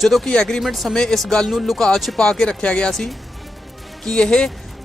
ਜਦੋਂ ਕਿ ਐਗਰੀਮੈਂਟ ਸਮੇਂ ਇਸ ਗੱਲ ਨੂੰ ਲੁਕਾ ਛਿਪਾ ਕੇ ਰੱਖਿਆ ਗਿਆ ਸੀ ਕਿ ਇਹ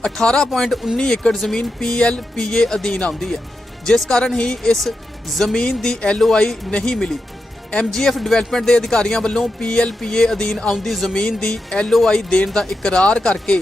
18.19 ਏਕੜ ਜ਼ਮੀਨ PLPA ਅਧੀਨ ਆਉਂਦੀ ਹੈ, ਜਿਸ ਕਾਰਨ ਹੀ ਇਸ ਜ਼ਮੀਨ ਦੀ LOI ਨਹੀਂ ਮਿਲੀ। MGF ਡਿਵੈਲਪਮੈਂਟ ਦੇ ਅਧਿਕਾਰੀਆਂ ਵੱਲੋਂ PLPA ਅਧੀਨ ਆਉਂਦੀ ਜ਼ਮੀਨ ਦੀ LOI ਦੇਣ ਦਾ ਇਕਰਾਰ ਕਰਕੇ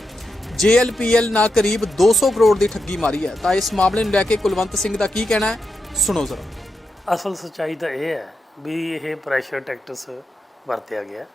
JLPL ਨਾਲ ਕਰੀਬ 200 ਕਰੋੜ ਦੀ ਠੱਗੀ ਮਾਰੀ ਹੈ। ਤਾਂ ਇਸ ਮਾਮਲੇ ਨੂੰ ਲੈ ਕੇ ਕੁਲਵੰਤ ਸਿੰਘ ਦਾ ਕੀ ਕਹਿਣਾ ਹੈ? ਸੁਣੋ ਜ਼ਰਾ। ਅਸਲ ਸੱਚਾਈ ਤਾਂ ਇਹ ਹੈ ਵੀ ਇਹ ਪ੍ਰੈਸ਼ਰ ਟੈਕਟਸ ਵਰਤਿਆ ਗਿਆ।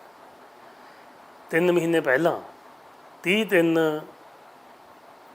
3 ਮਹੀਨੇ ਪਹਿਲਾਂ 30 3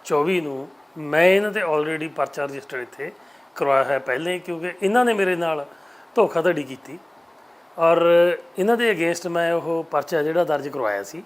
24 ਨੂੰ ਮੈਂ ਇਹਨਾਂ ਤੇ ਆਲਰੇਡੀ ਪਰਚਾ ਰਜਿਸਟਰ ਇੱਥੇ ਕਰਵਾਇਆ ਹੈ ਪਹਿਲੇ, ਕਿਉਂਕਿ ਇਹਨਾਂ ਨੇ ਮੇਰੇ ਨਾਲ ਧੋਖਾਧੜੀ ਕੀਤੀ। ਔਰ ਇਹਨਾਂ ਦੇ ਅਗੇਂਸਟ ਮੈਂ ਉਹ ਪਰਚਾ ਜਿਹੜਾ ਦਰਜ ਕਰਵਾਇਆ ਸੀ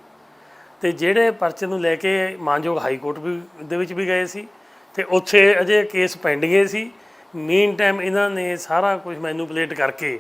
ਤੇ ਜਿਹੜੇ ਪਰਚੇ ਨੂੰ ਲੈ ਕੇ ਮਾਨਯੋਗ ਹਾਈ ਕੋਰਟ ਵੀ ਦੇ ਵਿੱਚ ਵੀ ਗਏ ਸੀ ਤੇ ਉੱਥੇ ਅਜੇ ਕੇਸ ਪੈਂਡਿੰਗ ਸੀ। ਮੀਨ ਟਾਈਮ ਇਹਨਾਂ ਨੇ ਸਾਰਾ ਕੁਝ ਮੈਨੂਪਲੇਟ ਕਰਕੇ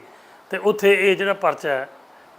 ਤੇ ਉੱਥੇ ਇਹ ਜਿਹੜਾ ਪਰਚਾ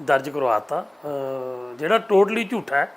ਦਰਜ ਕਰਵਾਤਾ। ਅਹ ਜਿਹੜਾ ਟੋਟਲੀ ਝੂਠਾ ਹੈ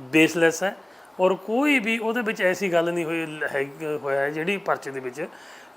ਬੇਸਲੈਸ ਹੈ ਔਰ ਕੋਈ ਵੀ ਉਹਦੇ ਵਿੱਚ ਐਸੀ ਗੱਲ ਨਹੀਂ ਹੋਈ ਹੈ ਹੋਇਆ ਜਿਹੜੀ ਪਰਚੇ ਦੇ ਵਿੱਚ,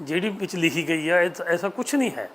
ਜਿਹੜੀ ਵਿੱਚ ਲਿਖੀ ਗਈ ਆ ਐਸਾ ਕੁਝ ਨਹੀਂ ਹੈ।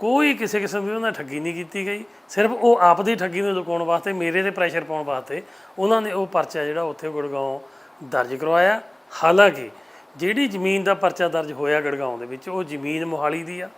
ਕੋਈ ਕਿਸੇ ਕਿਸਮ ਦੀ ਉਹਨਾਂ ਨਾਲ ਠੱਗੀ ਨਹੀਂ ਕੀਤੀ ਗਈ। ਸਿਰਫ ਉਹ ਆਪ ਦੀ ਠੱਗੀ ਨੂੰ ਲੁਕਾਉਣ ਵਾਸਤੇ, ਮੇਰੇ ਤੇ ਪ੍ਰੈਸ਼ਰ ਪਾਉਣ ਵਾਸਤੇ ਉਹਨਾਂ ਨੇ ਉਹ ਪਰਚਾ ਜਿਹੜਾ ਉੱਥੇ ਗੁੜਗਾਉਂ ਦਰਜ ਕਰਵਾਇਆ। ਹਾਲਾਂਕਿ ਜਿਹੜੀ ਜ਼ਮੀਨ ਦਾ ਪਰਚਾ ਦਰਜ ਹੋਇਆ ਗੜਗਾਉਂ ਦੇ ਵਿੱਚ, ਉਹ ਜ਼ਮੀਨ ਮੋਹਾਲੀ ਦੀ ਆ,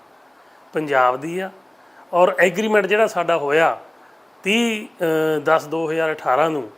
ਪੰਜਾਬ ਦੀ ਆ ਔਰ ਐਗਰੀਮੈਂਟ ਜਿਹੜਾ ਸਾਡਾ ਹੋਇਆ 30 10 2018 ਨੂੰ,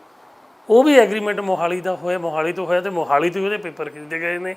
ਉਹ ਵੀ ਐਗਰੀਮੈਂਟ ਮੋਹਾਲੀ ਦਾ ਹੋਇਆ, ਮੋਹਾਲੀ ਤੋਂ ਹੋਇਆ ਤੇ ਮੋਹਾਲੀ ਤੋਂ ਹੀ ਉਹਦੇ ਪੇਪਰ ਖਰੀਦੇ ਗਏ ਨੇ।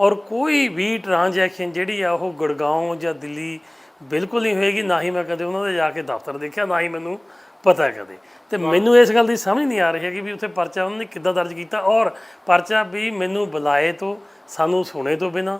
ਔਰ ਕੋਈ ਵੀ ਟ੍ਰਾਂਜੈਕਸ਼ਨ ਜਿਹੜੀ ਆ ਉਹ ਗੁੜਗਾਉਂ ਜਾਂ ਦਿੱਲੀ ਬਿਲਕੁਲ ਨਹੀਂ ਹੋਏਗੀ, ਨਾ ਹੀ ਮੈਂ ਕਦੇ ਉਹਨਾਂ ਦੇ ਜਾ ਕੇ ਦਫ਼ਤਰ ਦੇਖਿਆ, ਨਾ ਹੀ ਮੈਨੂੰ ਪਤਾ ਕਦੇ। ਤੇ ਮੈਨੂੰ ਇਸ ਗੱਲ ਦੀ ਸਮਝ ਨਹੀਂ ਆ ਰਹੀ ਹੈ ਕਿ ਵੀ ਉੱਥੇ ਪਰਚਾ ਉਹਨਾਂ ਨੇ ਕਿੱਦਾਂ ਦਰਜ ਕੀਤਾ ਔਰ ਪਰਚਾ ਵੀ ਮੈਨੂੰ ਬੁਲਾਏ ਤੋਂ, ਸਾਨੂੰ ਸੁਣੇ ਤੋਂ ਬਿਨਾ,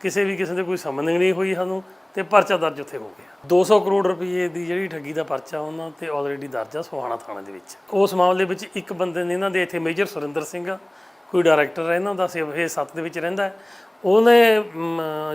ਕਿਸੇ ਵੀ ਕਿਸੇ ਦੇ ਕੋਈ ਸਮਝ ਨਹੀਂ ਹੋਈ ਸਾਨੂੰ ਤੇ ਪਰਚਾ ਦਰਜ ਉੱਥੇ ਹੋ ਗਿਆ। 200 ਕਰੋੜ ਰੁਪਏ ਦੀ ਜਿਹੜੀ ਠੱਗੀ ਦਾ ਪਰਚਾ ਉਹਨਾਂ ਤੇ ਆਲਰੇਡੀ ਦਰਜ ਆ ਸੋਹਾਣਾ ਥਾਣੇ ਦੇ ਵਿੱਚ। ਉਸ ਮਾਮਲੇ ਵਿੱਚ ਇੱਕ ਬੰਦੇ ਨੇ ਇਹਨਾਂ ਦੇ ਇੱਥੇ ਮੇਜਰ ਸੁਰਿੰਦਰ ਸਿੰਘ ਆ, ਕੋਈ ਡਾਇਰੈਕਟਰ ਹੈ ਇਹਨਾਂ ਦਾ ਸਿਵਲ 7 ਦੇ ਵਿੱਚ ਰਹਿੰਦਾ ਉਹਨੇ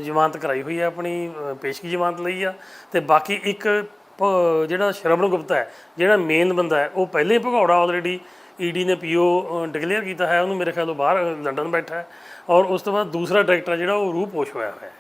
ਜ਼ਮਾਨਤ ਕਰਾਈ ਹੋਈ ਹੈ ਆਪਣੀ ਪੇਸ਼ਗੀ ਜ਼ਮਾਨਤ ਲਈ ਆ, ਤੇ ਬਾਕੀ ਇੱਕ ਪ- ਜਿਹੜਾ ਸ਼ਰਵਣ ਗੁਪਤਾ ਹੈ, ਜਿਹੜਾ ਮੇਨ ਬੰਦਾ ਹੈ, ਉਹ ਪਹਿਲੇ ਹੀ ਭਗੌੜਾ ਆਲਰੇਡੀ ਈਡੀ ਨੇ ਪੀਓ ਡਿਕਲੇਅਰ ਕੀਤਾ ਹੈ, ਉਹਨੂੰ ਮੇਰੇ ਖਿਆਲੋਂ ਬਾਹਰ ਲੰਡਨ ਬੈਠਾ ਹੈ, ਔਰ ਉਸ ਤੋਂ ਬਾਅਦ ਦੂਸਰਾ ਡਾਇਰੈਕਟਰ ਜਿਹੜਾ ਉਹ ਰੂਪ ਹੋਸ਼ ਹੋਇਆ ਹੋਇਆ ਹੈ।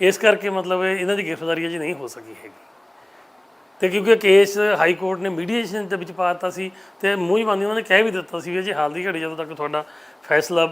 ਇਸ ਕਰਕੇ ਮਤਲਬ ਇਹਨਾਂ ਦੀ ਗ੍ਰਿਫਤਾਰੀ ਅਜੇ ਨਹੀਂ ਹੋ ਸਕੀ ਹੈਗੀ। ਤੇ ਕਿਉਂਕਿ ਕੇਸ ਹਾਈ ਕੋਰਟ ਨੇ ਮੀਡੀਏਸ਼ਨ ਦੇ ਵਿੱਚ ਪਾ ਦਿੱਤਾ ਸੀ ਤੇ ਮੂੰਹ ਜ਼ਬਾਨੀ ਉਹਨਾਂ ਨੇ ਕਹਿ ਵੀ ਦਿੱਤਾ ਸੀ ਵੀ ਜੇ ਹਾਲ ਦੀ ਘੜੀ ਜਦੋਂ ਤੱਕ ਤੁਹਾਡਾ ਫੈਸਲਾ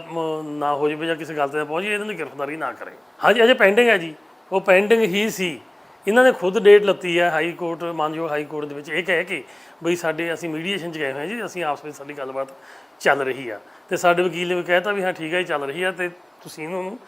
ਨਾ ਹੋ ਜਾਵੇ ਜਾਂ ਕਿਸੇ ਗੱਲ ਤੇ ਨਾ ਪਹੁੰਚੇ ਇਹਨਾਂ ਦੀ ਗ੍ਰਿਫਤਾਰੀ ਨਾ ਕਰੇ। ਹਾਂਜੀ, ਅਜੇ ਪੈਂਡਿੰਗ ਹੈ ਜੀ। ਉਹ ਪੈਂਡਿੰਗ ਹੀ ਸੀ। ਇਹਨਾਂ ਨੇ ਖੁਦ ਡੇਟ ਲੱਤੀ ਹੈ ਹਾਈ ਕੋਰਟ, ਮਾਨਯੋਗ ਹਾਈ ਕੋਰਟ ਦੇ ਵਿੱਚ ਇਹ ਕਹਿ ਕੇ ਬਈ ਸਾਡੇ ਅਸੀਂ ਮੀਡੀਏਸ਼ਨ 'ਚ ਗਏ ਹੋਏ ਹਾਂ ਜੀ, ਅਸੀਂ ਆਪਸ ਵਿੱਚ ਸਾਡੀ ਗੱਲਬਾਤ ਚੱਲ ਰਹੀ ਆ। ਤੇ ਸਾਡੇ ਵਕੀਲ ਨੇ ਵੀ ਕਹਿਤਾ ਵੀ ਹਾਂ, ਠੀਕ ਹੈ ਜੀ, ਚੱਲ ਰਹੀ ਆ ਤੇ ਤੁਸੀਂ ਇਹਨਾਂ ਨੂੰ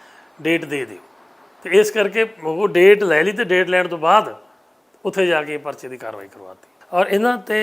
ਡੇਟ ਦੇ ਦਿਓ। ਤੇ ਇਸ ਕਰਕੇ ਉਹ ਡੇਟ ਲੈ ਲਈ ਤੇ ਡੇਟ ਲੈਣ ਤੋਂ ਬਾਅਦ ਉੱਥੇ ਜਾ ਕੇ ਪਰਚੇ ਦੀ ਕਾਰਵਾਈ ਕਰਵਾਤੀ। ਔਰ ਇਹਨਾਂ ਤੇ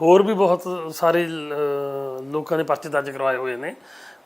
ਹੋਰ ਵੀ ਬਹੁਤ ਸਾਰੇ ਲੋਕਾਂ ਨੇ ਪਰਚੇ ਦਰਜ ਕਰਵਾਏ ਹੋਏ ਨੇ।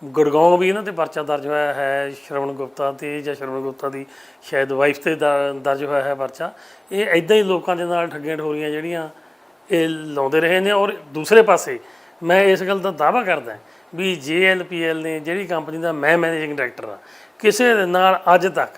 ਗੁੜਗਾਉਂ ਵੀ ਇਹਨਾਂ ਤੇ ਪਰਚਾ ਦਰਜ ਹੋਇਆ ਹੈ, ਸ਼ਰਵਣ ਗੁਪਤਾ ਤੇ ਜਾਂ ਸ਼ਰਵਣ ਗੁਪਤਾ ਦੀ ਸ਼ਾਇਦ ਵਾਈਫ ਤੇ ਦਰ- ਦਰਜ ਹੋਇਆ ਹੈ ਪਰਚਾ। ਇਹ ਐਦਾਂ ਹੀ ਲੋਕਾਂ ਦੇ ਨਾਲ ਠੱਗੀਆਂ ਠੋਰੀਆਂ ਜਿਹੜੀਆਂ ਇਹ ਲਾਉਂਦੇ ਰਹੇ ਨੇ। ਔਰ ਦੂਸਰੇ ਪਾਸੇ ਮੈਂ ਇਸ ਗੱਲ ਦਾ ਦਾਅਵਾ ਕਰਦਾ ਵੀ ਜੇਐਲਪੀਐਲ ਨੇ ਜਿਹੜੀ ਕੰਪਨੀ ਦਾ ਮੈਂ ਮੈਨੇਜਿੰਗ ਡਾਇਰੈਕਟਰ ਆ ਕਿਸੇ ਦੇ ਨਾਲ ਅੱਜ ਤੱਕ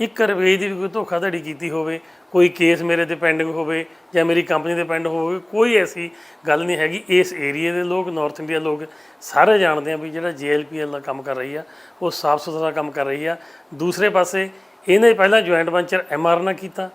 ਇੱਕ ਰੁਪਏ ਦੀ ਵੀ ਕੋਈ ਧੋਖਾਧੜੀ ਕੀਤੀ ਹੋਵੇ ਕੋਈ ਕੇਸ ਮੇਰੇ ਤੇ ਪੈਂਡਿੰਗ ਹੋਵੇ ਜਾਂ ਮੇਰੀ ਕੰਪਨੀ ਤੇ ਪੈਂਡ ਹੋਵੇ, ਕੋਈ ਐਸੀ ਗੱਲ ਨਹੀਂ ਹੈਗੀ। ਇਸ ਏਰੀਆ ਦੇ ਲੋਕ ਨਾਰਥ ਇੰਡੀਆ ਲੋਕ ਸਾਰੇ ਜਾਣਦੇ ਆ ਵੀ ਜਿਹੜਾ ਜੇਐਲਪੀਐਲ ਦਾ ਕੰਮ ਕਰ ਰਹੀ ਆ, ਉਹ ਸਾਫ਼ ਸੁਥਰਾ ਕੰਮ ਕਰ ਰਹੀ ਆ। ਦੂਸਰੇ ਪਾਸੇ ਇਹਨੇ ਪਹਿਲਾਂ ਜੁਆਇੰਟ ਵੈਂਚਰ ਐਮਆਰ ਨਾਲ ਕੀਤਾ।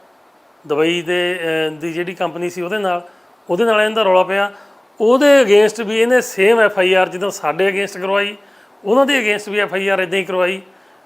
ਦੁਬਈ ਦੇ ਦੀ ਜਿਹੜੀ ਕੰਪਨੀ ਸੀ ਉਹਦੇ ਨਾਲ ਉਹਦੇ ਨਾਲ ਇਹਦਾ ਰੌਲਾ ਪਿਆ। ਉਹਦੇ ਅਗੇਂਸਟ ਵੀ ਇਹਨੇ ਸੇਮ ਐਫ ਆਈ ਆਰ ਜਦੋਂ ਸਾਡੇ ਅਗੇਂਸਟ ਕਰਵਾਈ, ਉਹਨਾਂ ਦੇ ਅਗੇਂਸਟ ਵੀ ਐਫ ਆਈ ਆਰ ਇਦਾਂ ਹੀ ਕਰਵਾਈ,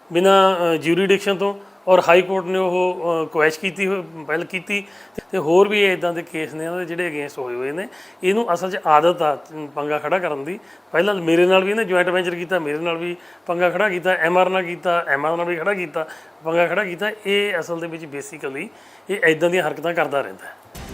ਬਿਨਾ ਜੂਰੀਡਿਕਸ਼ਨ ਤੋਂ। ਔਰ ਹਾਈ ਕੋਰਟ ਨੇ ਉਹ ਕੁਐਸ਼ ਕੀਤੀ ਹੋਈ- ਪਹਿਲ ਕੀਤੀ ਤੇ ਹੋਰ ਵੀ ਇਦਾਂ ਦੇ ਕੇਸ ਨੇ ਉਹਦੇ ਜਿਹੜੇ ਅਗੇਂਸਟ ਹੋਏ ਹੋਏ ਨੇ। ਇਹਨੂੰ ਅਸਲ 'ਚ ਆਦਤ ਆ ਪੰਗਾ ਖੜਾ ਕਰਨ ਦੀ। ਪਹਿਲਾਂ ਮੇਰੇ ਨਾਲ ਵੀ ਇਹਨੇ ਜੁਆਇੰਟ ਵੈਂਚਰ ਕੀਤਾ ਮੇਰੇ ਨਾਲ ਵੀ ਪੰਗਾ ਖੜਾ ਕੀਤਾ ਐਮਆਰ ਨਾਲ ਕੀਤਾ ਐਮਆਰ ਨਾਲ ਵੀ ਖੜਾ ਕੀਤਾ ਪੰਗਾ ਖੜਾ ਕੀਤਾ। ਇਹ ਅਸਲ ਦੇ ਵਿੱਚ ਬੇਸਿਕਲੀ ਇਹ ਇਦਾਂ ਦੀਆਂ ਹਰਕਤਾਂ ਕਰਦਾ ਰਹਿੰਦਾ।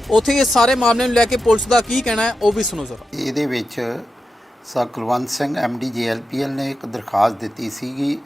ਉੱਥੇ ਇਸ ਸਾਰੇ ਮਾਮਲੇ ਨੂੰ ਲੈ ਕੇ ਪੁਲਿਸ ਦਾ ਕੀ ਕਹਿਣਾ ਹੈ ਉਹ ਵੀ ਸੁਣੋ ਜ਼ਰਾ। ਇਹਦੇ ਵਿੱਚ sir Kulwant Singh MD JLPL ਨੇ ਇੱਕ ਦਰਖਾਸਤ ਦਿੱਤੀ ਸੀਗੀ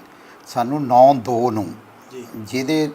ਸਾਨੂੰ 9/2 ਨੂੰ ਜਿਹਦੇ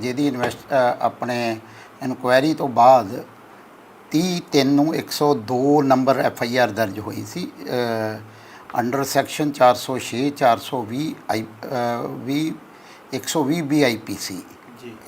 ਜਿਹਦੀ ਇਨਵੈਸਟ ਆਪਣੇ ਇਨਕੁਆਇਰੀ ਤੋਂ ਬਾਅਦ 30/3 ਨੂੰ 102 ਨੰਬਰ ਐਫ ਆਈ ਆਰ ਦਰਜ ਹੋਈ ਸੀ ਅੰਡਰ ਸੈਕਸ਼ਨ 406 420 ਆਈ 20 120 ਬੀ ਆਈ ਪੀ ਸੀ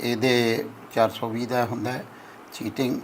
ਇਹਦੇ 420 ਦਾ ਹੁੰਦਾ ਹੈ ਚੀਟਿੰਗ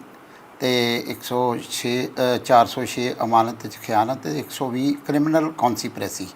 ਤੇ 106 ਅ, 406 ਅਮਾਨਤ ਚ ਖਿਆਨਤ ਤੇ 120 ਕ੍ਰਿਮੀਨਲ ਕੌਨਸੀਪ੍ਰੇਸੀ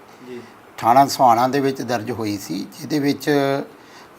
ਥਾਣਾ ਸੁਹਾਣਾ ਦੇ ਵਿੱਚ ਦਰਜ ਹੋਈ ਸੀ ਜਿਹਦੇ ਵਿੱਚ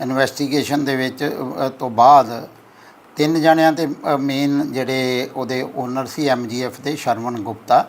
ਇਨਵੈਸਟੀਗੇਸ਼ਨ ਦੇ ਵਿੱਚ ਤੋਂ ਬਾਅਦ ਤਿੰਨ ਜਣਿਆਂ ਤੇ ਮੇਨ ਜਿਹੜੇ ਉਹਦੇ ਓਨਰ ਸੀ ਐਮਜੀਐਫ ਦੇ ਸ਼ਰਵਣ ਗੁਪਤਾ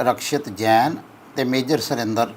ਰਕਸ਼ਿਤ ਜੈਨ ਤੇ ਮੇਜਰ ਸੁਰਿੰਦਰ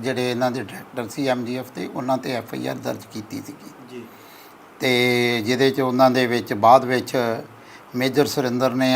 ਜਿਹੜੇ ਇਹਨਾਂ ਦੇ ਡਾਇਰੈਕਟਰ ਸੀ ਐਮਜੀਐਫ ਦੇ ਉਹਨਾਂ ਤੇ ਐਫ ਆਈ ਆਰ ਦਰਜ ਕੀਤੀ ਸੀਗੀ। ਜੀ। ਤੇ ਜਿਹਦੇ ਚ ਉਹਨਾਂ ਦੇ ਵਿੱਚ ਬਾਅਦ ਵਿੱਚ ਮੇਜਰ ਸੁਰਿੰਦਰ ਨੇ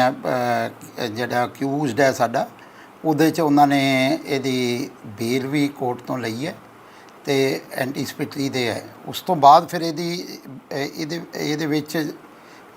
ਜਿਹੜਾ ਅਕਿਊਜ਼ਡ ਹੈ ਸਾਡਾ ਉਹਦੇ ਚ ਉਹਨਾਂ ਨੇ ਇਹਦੀ ਬੇਲ ਵੀ ਕੋਰਟ ਤੋਂ ਲਈ ਹੈ। ਤੇ ਐਂਟੀਸਪੈਕਟਰੀ ਦੇ ਹੈ। ਉਸ ਤੋਂ ਬਾਅਦ ਫਿਰ ਇਹਦੀ ਇਹਦੇ ਇਹਦੇ ਵਿੱਚ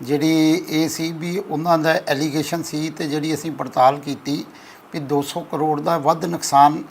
ਜਿਹੜੀ ਇਹ ਸੀ ਵੀ ਉਹਨਾਂ ਦਾ ਐਲੀਗੇਸ਼ਨ ਸੀ ਤੇ ਜਿਹੜੀ ਅਸੀਂ ਪੜਤਾਲ ਕੀਤੀ ਵੀ 200 ਕਰੋੜ ਦਾ ਵੱਧ ਨੁਕਸਾਨ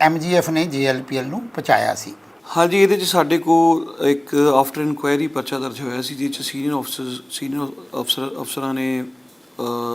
ਐਮਜੀਐਫ ਨੇ ਜੀਐਲਪੀਐਲ ਨੂੰ ਪਹੁੰਚਾਇਆ ਸੀ। ਹਾਂਜੀ, ਇਹਦੇ ਚ ਸਾਡੇ ਕੋਲ ਇੱਕ ਆਫਟਰ ਇਨਕੁਆਇਰੀ ਪਰਚਾ ਦਰਜ ਹੋਇਆ ਸੀ ਜਿਸ ਚ ਸੀਨੀਅਰ ਅਫਸਰ ਸੀਨੀਅਰ ਅਫਸਰ ਅਫਸਰਾਂ ਨੇ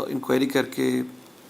ਇਨਕੁਆਇਰੀ ਕਰਕੇ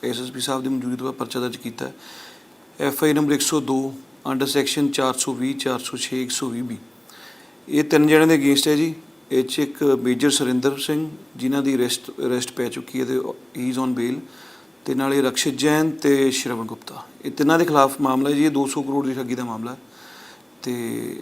ਐਸਐਸਪੀ ਸਾਹਿਬ ਦੀ ਮੌਜੂਦਗੀ ਤੋਂ ਪਰਚਾ ਦਰਜ ਕੀਤਾ। ਹੈ I number 102 under section 420 406 120 B ਇਹ ਤਿੰਨ ਜਣਿਆਂ ਦੇ ਅਗੇਂਸਟ ਹੈ ਜੀ। ਇਹ 'ਚ ਇੱਕ ਮੇਜਰ ਸੁਰਿੰਦਰ ਸਿੰਘ, ਜਿਨ੍ਹਾਂ ਦੀ ਅਰੈਸਟ ਅਰੈਸਟ ਪੈ ਚੁੱਕੀ ਹੈ ਤੇ ਹੀ ਇਜ਼ ਔਨ ਬੇਲ ਤੇ ਨਾਲੇ ਰਕਸ਼ਿਤ ਜੈਨ ਤੇ ਸ਼ਰਵਣ ਗੁਪਤਾ। ਇਹ ਤਿੰਨਾਂ ਦੇ ਖਿਲਾਫ ਮਾਮਲਾ ਹੈ ਜੀ। ਇਹ 200 ਕਰੋੜ ਦੀ ਠੱਗੀ ਦਾ ਮਾਮਲਾ ਹੈ। ਤੇ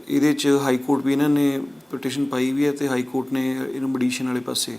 ਇਹਦੇ ਚ ਹਾਈ ਕੋਰਟ ਵੀ ਇਹਨਾਂ ਨੇ ਪਟੀਸ਼ਨ ਪਾਈ ਵੀ ਹੈ ਤੇ ਹਾਈ ਕੋਰਟ ਨੇ ਇਹਨੂੰ ਮੈਡੀਸ਼ਨ ਵਾਲੇ ਪਾਸੇ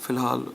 ਫਿਲਹਾਲ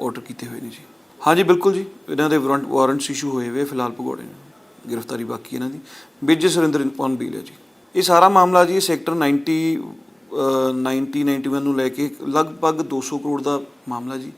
ਆਰਡਰ ਕੀਤੇ ਹੋਏ ਨੇ ਜੀ। ਹਾਂਜੀ ਬਿਲਕੁਲ ਜੀ। ਇਹਨਾਂ ਦੇ ਵਾਰੰਟ ਵਾਰੰਟਸ ਇਸ਼ੂ ਹੋਏ ਹੋਏ ਫਿਲਹਾਲ ਭਗੌੜੇ ਨੇ। ਗ੍ਰਿਫਤਾਰੀ ਬਾਕੀ ਇਹਨਾਂ ਦੀ। ਵਿਜੇ ਸੁਰਿੰਦਰ ਔਨ ਬੀਲ ਹੈ ਜੀ। ਇਹ ਸਾਰਾ ਮਾਮਲਾ ਜੀ ਸੈਕਟਰ 90 ਅਹ, 90 91 ਨੂੰ ਲੈ ਕੇ ਲਗਭਗ 200 ਕਰੋੜ ਦਾ ਮਾਮਲਾ ਜੀ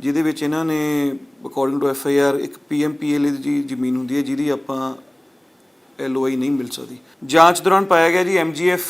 ਜਿਹਦੇ ਵਿੱਚ ਇਹਨਾਂ ਨੇ according to F I R ਇੱਕ ਪੀ ਐਮ ਪੀ ਪੀਐਮਪੀਐਲ ਦੀ ਜ਼ਮੀਨ ਹੁੰਦੀ ਹੈ ਜਿਹਦੀ ਆਪਾਂ ਐੱਲ ਓ ਆਈ ਨਹੀਂ ਮਿਲ ਸਕਦੀ। ਜਾਂਚ ਦੌਰਾਨ ਪਾਇਆ ਗਿਆ ਜੀ ਐਮਜੀਐਫ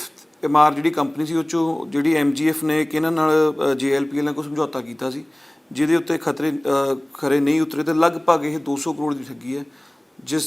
ਐਮਆਰ ਜਿਹੜੀ ਕੰਪਨੀ ਸੀ ਉਹ ਚੋਂ ਜਿਹੜੀ ਐਮਜੀਐਫ ਨੇ ਕਿ ਇਹਨਾਂ ਨਾਲ ਜੇਐਲਪੀਐਲ ਨਾਲ ਕੋਈ ਸਮਝੌਤਾ ਕੀਤਾ ਸੀ ਜਿਹਦੇ ਉੱਤੇ ਖਤਰੇ ਖਰੇ ਨਹੀਂ ਉਤਰੇ ਤੇ ਲਗਭਗ ਇਹ 200 ਕਰੋੜ ਦੀ ਠੱਗੀ ਹੈ। ਜਿਸ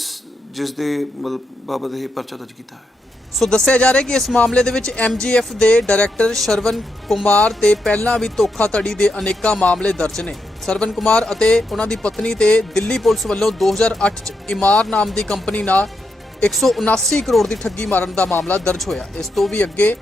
ਜਿਸ ਦੇ ਮਤਲਬ ਬਾਬਤ ਇਹ ਪਰਚਾ ਦਰਜ ਕੀਤਾ ਹੈ ਸੋ ਦੱਸਿਆ ਜਾ ਰਿਹਾ ਕਿ ਇਸ ਮਾਮਲੇ ਦੇ ਵਿੱਚ ਐਮਜੀਐਫ ਦੇ ਡਾਇਰੈਕਟਰ ਸ਼ਰਵਨ ਕੁਮਾਰ ਤੇ ਪਹਿਲਾਂ ਵੀ ਧੋਖਾਧੜੀ ਦੇ ਅਨੇਕਾਂ ਮਾਮਲੇ ਦਰਜ ਨੇ। ਸਰਵਨ ਕੁਮਾਰ ਅਤੇ ਉਹਨਾਂ ਦੀ ਪਤਨੀ ਤੇ ਦਿੱਲੀ ਪੁਲਿਸ ਵੱਲੋਂ 2008 ਚ ਇਮਾਰ ਨਾਮ ਦੀ ਕੰਪਨੀ ਨਾਲ 179 ਕਰੋੜ ਦੀ ਠੱਗੀ ਮਾਰਨ ਦਾ ਮਾਮਲਾ ਦਰਜ ਹੋਇਆ। ਇਸ ਤੋਂ ਵੀ ਅੱਗੇ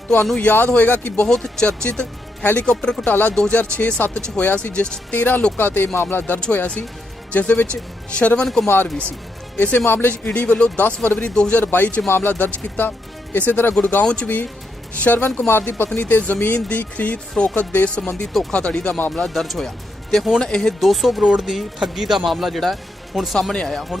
ਤੁਹਾਨੂੰ ਯਾਦ ਹੋਏਗਾ ਕਿ ਬਹੁਤ ਚਰਚਿਤ ਹੈਲੀਕਾਪਟਰ ਘੁਟਾਲਾ 2006-7 ਚ ਹੋਇਆ ਸੀ, ਜਿਸ 'ਚ 13 ਲੋਕਾਂ ਤੇ ਮਾਮਲਾ ਦਰਜ ਹੋਇਆ ਸੀ, ਜਿਸ ਦੇ ਵਿੱਚ ਸ਼ਰਵਨ ਕੁਮਾਰ ਵੀ ਸੀ। ਇਸੇ ਮਾਮਲੇ 'ਚ ਈਡੀ ਵੱਲੋਂ 10 ਫਰਵਰੀ 2022 ਚ ਮਾਮਲਾ ਦਰਜ ਕੀਤਾ। ਇਸੇ ਤਰ੍ਹਾਂ ਗੁੜਗਾਉਂ 'ਚ ਵੀ ਸ਼ਰਵਨ ਕੁਮਾਰ ਦੀ ਪਤਨੀ ਤੇ ਜ਼ਮੀਨ ਦੀ ਖਰੀਦ ਫਰੋਖਤ ਦੇ ਸੰਬੰਧੀ ਧੋਖਾਧੜੀ ਦਾ ਮਾਮਲਾ ਦਰਜ ਹੋਇਆ। ਤੇ ਹੁਣ ਇਹ 200 ਕਰੋੜ ਦੀ ਠੱਗੀ ਦਾ ਮਾਮਲਾ ਜਿਹੜਾ ਹੁਣ ਸਾਹਮਣੇ ਆਇਆ। ਹੁਣ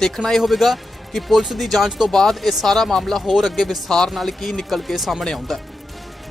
ਦੇਖਣਾ ਇਹ ਹੋਵੇਗਾ ਕਿ ਪੁਲਿਸ ਦੀ ਜਾਂਚ ਤੋਂ ਬਾਅਦ ਇਹ ਸਾਰਾ ਮਾਮਲਾ ਹੋਰ ਅੱਗੇ ਵਿਸਥਾਰ ਨਾਲ ਕੀ ਨਿਕਲ ਕੇ ਸਾਹਮਣੇ ਆਉਂਦਾ ਹੈ।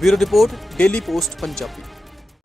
Bureau report, daily post, Punjabi.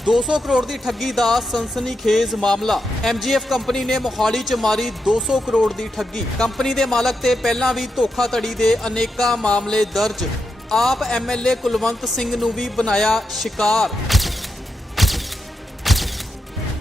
200 crore ਦੀ ਠੱਗੀ ਦਾ ਸਨਸਨੀਖੇਜ਼ ਮਾਮਲਾ। ਐਮਜੀਐਫ ਕੰਪਨੀ ਨੇ ਮੋਹਾਲੀ 'ਚ ਮਾਰੀ 200 ਕਰੋੜ ਦੀ ਠੱਗੀ। ਕੰਪਨੀ ਦੇ ਮਾਲਕ ਤੇ ਪਹਿਲਾਂ ਵੀ ਧੋਖਾਧੜੀ ਦੇ ਅਨੇਕਾਂ ਮਾਮਲੇ ਦਰਜ। ਆਪ ਐਮਐਲਏ ਕੁਲਵੰਤ ਸਿੰਘ ਨੂੰ ਵੀ ਬਣਾਇਆ ਸ਼ਿਕਾਰ।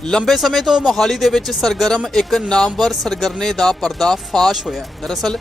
ਲੰਬੇ ਸਮੇਂ ਤੋਂ ਮੋਹਾਲੀ ਦੇ ਵਿੱਚ ਸਰਗਰਮ ਇੱਕ ਨਾਮਵਰ ਸਰਗਰਨੇ ਦਾ ਪਰਦਾ ਫਾਸ਼ ਹੋਇਆ। ਹੈ। ਦਰਅਸਲ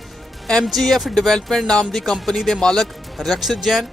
MGF ਡਿਵੈਲਪਮੈਂਟ ਨਾਮ ਦੀ ਕੰਪਨੀ ਦੇ ਮਾਲਕ ਰਕਸ਼ਿਤ ਜੈਨ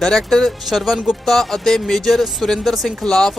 ਡਾਇਰੈਕਟਰ ਸ਼ਰਵਨ ਗੁਪਤਾ ਅਤੇ ਮੇਜਰ ਸੁਰਿੰਦਰ ਸਿੰਘ ਖਿਲਾਫ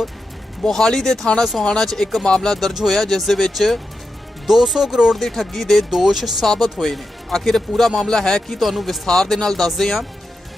ਮੋਹਾਲੀ ਦੇ ਥਾਣਾ ਸੋਹਾਣਾ 'ਚ ਇੱਕ ਮਾਮਲਾ ਦਰਜ ਹੋਇਆ, ਜਿਸ ਦੇ ਵਿੱਚ 200 ਕਰੋੜ ਦੀ ਠੱਗੀ ਦੇ ਦੋਸ਼ ਸਾਬਤ ਹੋਏ ਨੇ। ਆਖਿਰ ਪੂਰਾ ਮਾਮਲਾ ਹੈ ਕਿ ਤੁਹਾਨੂੰ ਵਿਸਥਾਰ ਦੇ ਨਾਲ ਦੱਸਦੇ ਹਾਂ।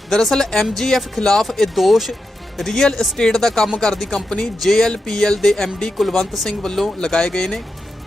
ਦਰਅਸਲ MGF ਖਿਲਾਫ ਇਹ ਦੋਸ਼ ਰੀਅਲ ਏਸਟੇਟ ਦਾ ਕੰਮ ਕਰਦੀ ਕੰਪਨੀ JLPL ਦੇ MD ਕੁਲਵੰਤ ਸਿੰਘ ਵੱਲੋਂ ਲਗਾਏ ਗਏ ਨੇ।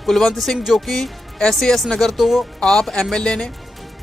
ਕੁਲਵੰਤ ਸਿੰਘ ਜੋ ਕਿ SAS ਨਗਰ ਤੋਂ ਆਪ MLA ਨੇ।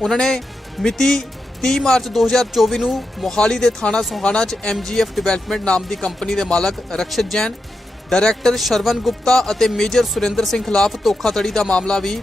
ਉਹਨਾਂ ਨੇ ਮਿਤੀ 30 ਮਾਰਚ 2024 ਨੂੰ ਮੋਹਾਲੀ ਦੇ ਥਾਣਾ ਸੋਹਾਣਾ 'ਚ MGF ਡਿਵੈਲਪਮੈਂਟ ਨਾਮ ਦੀ ਕੰਪਨੀ ਦੇ ਮਾਲਕ ਰਕਸ਼ਿਤ ਜੈਨ, ਡਾਇਰੈਕਟਰ ਸ਼ਰਵਨ ਗੁਪਤਾ ਅਤੇ ਮੇਜਰ ਸੁਰਿੰਦਰ ਸਿੰਘ ਖਿਲਾਫ ਧੋਖਾਧੜੀ ਦਾ ਮਾਮਲਾ ਵੀ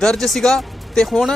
ਦਰਜ ਸੀਗਾ ਤੇ ਹੁਣ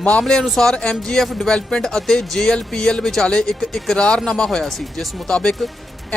ਮਾਮਲੇ ਅਨੁਸਾਰ MGF ਡਿਵੈਲਪਮੈਂਟ ਅਤੇ JLPL ਵਿਚਾਲੇ ਇੱਕ ਇਕਰਾਰਨਾਮਾ ਹੋਇਆ ਸੀ, ਜਿਸ ਮੁਤਾਬਕ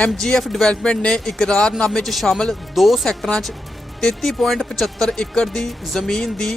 MGF ਡਿਵੈਲਪਮੈਂਟ ਨੇ ਇਕਰਾਰਨਾਮੇ 'ਚ ਸ਼ਾਮਲ ਦੋ ਸੈਕਟਰਾਂ 'ਚ 33.75 ਏਕੜ ਦੀ ਜ਼ਮੀਨ ਦੀ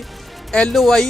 LOI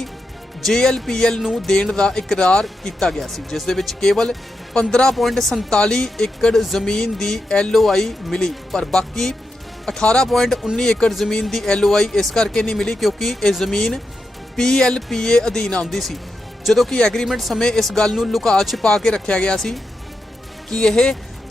JLPL ਨੂੰ ਦੇਣ ਦਾ ਇਕਰਾਰ ਕੀਤਾ ਗਿਆ ਸੀ, ਜਿਸ ਦੇ ਵਿੱਚ ਕੇਵਲ 15.47 ਏਕੜ ਜ਼ਮੀਨ ਦੀ LOI ਮਿਲੀ, ਪਰ ਬਾਕੀ 18.19 ਏਕੜ ਜ਼ਮੀਨ ਦੀ LOI ਇਸ ਕਰਕੇ ਨਹੀਂ ਮਿਲੀ ਕਿਉਂਕਿ ਇਹ ਜ਼ਮੀਨ PLPA ਅਧੀਨ ਆਉਂਦੀ ਸੀ। ਜਦੋਂ ਕਿ ਐਗਰੀਮੈਂਟ ਸਮੇਂ ਇਸ ਗੱਲ ਨੂੰ ਲੁਕਾ ਛਿਪਾ ਕੇ ਰੱਖਿਆ ਗਿਆ ਸੀ ਕਿ ਇਹ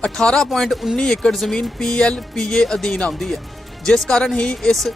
18.19 ਏਕੜ ਜ਼ਮੀਨ PLPA ਅਧੀਨ ਆਉਂਦੀ ਹੈ, ਜਿਸ ਕਾਰਨ ਹੀ ਇਸ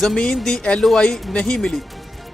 ਜ਼ਮੀਨ ਦੀ LOI ਨਹੀਂ ਮਿਲੀ।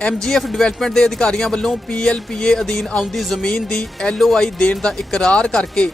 MGF ਡਿਵੈਲਪਮੈਂਟ ਦੇ ਅਧਿਕਾਰੀਆਂ ਵੱਲੋਂ PLPA ਅਧੀਨ ਆਉਂਦੀ ਜ਼ਮੀਨ ਦੀ LOI ਦੇਣ ਦਾ ਇਕਰਾਰ ਕਰਕੇ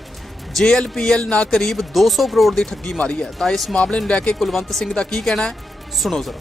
JLPL ਨਾਲ ਕਰੀਬ 200 ਕਰੋੜ ਦੀ ਠੱਗੀ ਮਾਰੀ ਹੈ। ਤਾਂ ਇਸ ਮਾਮਲੇ ਨੂੰ ਲੈ ਕੇ ਕੁਲਵੰਤ ਸਿੰਘ ਦਾ ਕੀ ਕਹਿਣਾ ਹੈ? ਸੁਣੋ ਜ਼ਰਾ।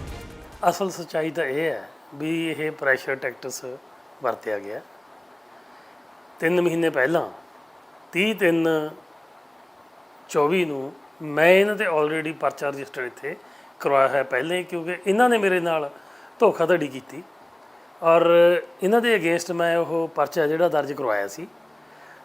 ਅਸਲ ਸੱਚਾਈ ਤਾਂ ਇਹ ਹੈ ਵੀ ਇਹ ਪ੍ਰੈਸ਼ਰ ਟੈਕਟਸ ਵਰਤਿਆ ਗਿਆ। 3 ਮਹੀਨੇ ਪਹਿਲਾਂ 30 ਤਿੰਨ 24 ਨੂੰ ਮੈਂ ਇਹਨਾਂ ਤੇ ਆਲਰੇਡੀ ਪਰਚਾ ਰਜਿਸਟਰ ਇੱਥੇ ਕਰਵਾਇਆ ਹੈ ਪਹਿਲੇ ਕਿਉਂਕਿ ਇਹਨਾਂ ਨੇ ਮੇਰੇ ਨਾਲ ਧੋਖਾਧੜੀ ਕੀਤੀ। ਔਰ ਇਹਨਾਂ ਦੇ ਅਗੇਂਸਟ ਮੈਂ ਉਹ ਪਰਚਾ ਜਿਹੜਾ ਦਰਜ ਕਰਵਾਇਆ ਸੀ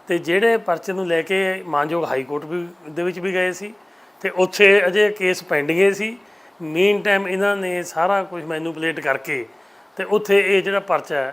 ਤੇ ਜਿਹੜੇ ਪਰਚੇ ਨੂੰ ਲੈ ਕੇ ਮਾਨਯੋਗ ਹਾਈ ਕੋਰਟ ਵੀ ਦੇ ਵਿੱਚ ਵੀ ਗਏ ਸੀ ਤੇ ਉੱਥੇ ਅਜੇ ਕੇਸ ਪੈਂਡਿੰਗ ਸੀ। ਮੀਨ ਟਾਈਮ ਇਹਨਾਂ ਨੇ ਸਾਰਾ ਕੁਝ ਮੈਨੂਪਲੇਟ ਕਰਕੇ ਤੇ ਉੱਥੇ ਇਹ ਜਿਹੜਾ ਪਰਚਾ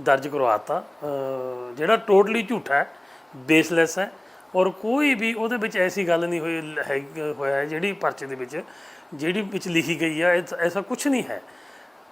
ਦਰਜ ਕਰਵਾਤਾ। ਅਹ ਜਿਹੜਾ ਟੋਟਲੀ ਝੂਠਾ ਹੈ ਬੇਸਲੈਸ ਹੈ ਔਰ ਕੋਈ ਵੀ ਉਹਦੇ ਵਿੱਚ ਐਸੀ ਗੱਲ ਨਹੀਂ ਹੋਈ ਹੈ ਹੋਇਆ ਜਿਹੜੀ ਪਰਚੇ ਦੇ ਵਿੱਚ, ਜਿਹੜੀ ਵਿੱਚ ਲਿਖੀ ਗਈ ਆ ਐਸਾ ਕੁਝ ਨਹੀਂ ਹੈ।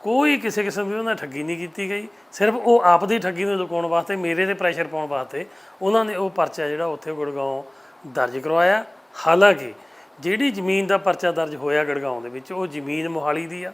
ਕੋਈ ਕਿਸੇ ਕਿਸਮ ਦੀ ਉਹਨਾਂ ਨਾਲ ਠੱਗੀ ਨਹੀਂ ਕੀਤੀ ਗਈ। ਸਿਰਫ ਉਹ ਆਪ ਦੀ ਠੱਗੀ ਨੂੰ ਲੁਕਾਉਣ ਵਾਸਤੇ ਮੇਰੇ ਤੇ ਪ੍ਰੈਸ਼ਰ ਪਾਉਣ ਵਾਸਤੇ ਉਹਨਾਂ ਨੇ ਉਹ ਪਰਚਾ ਜਿਹੜਾ ਉੱਥੇ ਗੁੜਗਾਉਂ ਦਰਜ ਕਰਵਾਇਆ। ਹਾਲਾਂਕਿ ਜਿਹੜੀ ਜ਼ਮੀਨ ਦਾ ਪਰਚਾ ਦਰਜ ਹੋਇਆ ਗੜਗਾਉਂ ਦੇ ਵਿੱਚ ਉਹ ਜ਼ਮੀਨ ਮੋਹਾਲੀ ਦੀ ਆ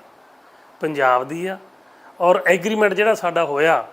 ਪੰਜਾਬ ਦੀ ਆ ਔਰ ਐਗਰੀਮੈਂਟ ਜਿਹੜਾ ਸਾਡਾ ਹੋਇਆ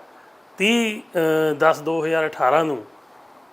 30 ਅ, 10 2018 ਨੂੰ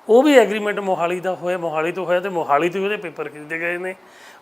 ਉਹ ਵੀ ਐਗਰੀਮੈਂਟ ਮੋਹਾਲੀ ਦਾ ਹੋਇਆ ਮੋਹਾਲੀ ਤੋਂ ਹੋਇਆ ਤੇ ਮੋਹਾਲੀ ਤੋਂ ਹੀ ਉਹਦੇ ਪੇਪਰ ਖਰੀਦੇ ਗਏ ਨੇ।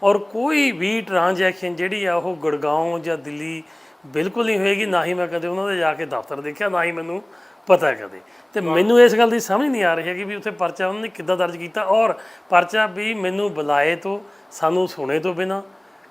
ਔਰ ਕੋਈ ਵੀ ਟ੍ਰਾਂਜੈਕਸ਼ਨ ਜਿਹੜੀ ਆ ਉਹ ਗੁੜਗਾਉਂ ਜਾਂ ਦਿੱਲੀ ਬਿਲਕੁਲ ਨਹੀਂ ਹੋਏਗੀ ਨਾ ਹੀ ਮੈਂ ਕਦੇ ਉਹਨਾਂ ਦੇ ਜਾ ਕੇ ਦਫ਼ਤਰ ਦੇਖਿਆ ਨਾ ਹੀ ਮੈਨੂੰ ਪਤਾ ਹੈ ਕਦੇ। ਤੇ ਮੈਨੂੰ ਇਸ ਗੱਲ ਦੀ ਸਮਝ ਨਹੀਂ ਆ ਰਹੀ ਹੈ ਕਿ ਵੀ ਉੱਥੇ ਪਰਚਾ ਉਹਨਾਂ ਨੇ ਕਿੱਦਾਂ ਦਰਜ ਕੀਤਾ ਔਰ ਪਰਚਾ ਵੀ ਮੈਨੂੰ ਬੁਲਾਏ ਤੋਂ ਸਾਨੂੰ ਸੁਣੇ ਤੋਂ ਬਿਨਾ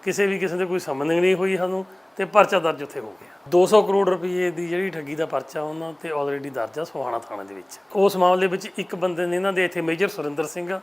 ਕਿਸੇ ਵੀ ਕਿਸੇ ਦੇ ਕੋਈ ਸਮਝਿੰਗ ਨਹੀਂ ਹੋਈ ਸਾਨੂੰ ਤੇ ਪਰਚਾ ਦਰਜ ਉੱਥੇ ਹੋ ਗਿਆ। 200 ਕਰੋੜ ਰੁਪਏ ਦੀ ਜਿਹੜੀ ਠੱਗੀ ਦਾ ਪਰਚਾ ਉਹਨਾਂ ਤੇ ਆਲਰੇਡੀ ਦਰਜ ਆ ਸੋਹਾਣਾ ਥਾਣੇ ਦੇ ਵਿੱਚ। ਉਸ ਮਾਮਲੇ ਵਿੱਚ ਇੱਕ ਬੰਦੇ ਨੇ ਇਹਨਾਂ ਦੇ ਇੱਥੇ ਮੇਜਰ ਸੁਰਿੰਦਰ ਸਿੰਘ ਆ,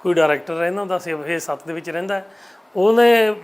ਕੋਈ ਡਾਇਰੈਕਟਰ ਹੈ ਇਹਨਾਂ ਦਾ ਸਿਵਹੇ 7 ਦੇ ਵਿੱਚ ਰਹਿੰਦਾ ਉਹਨੇ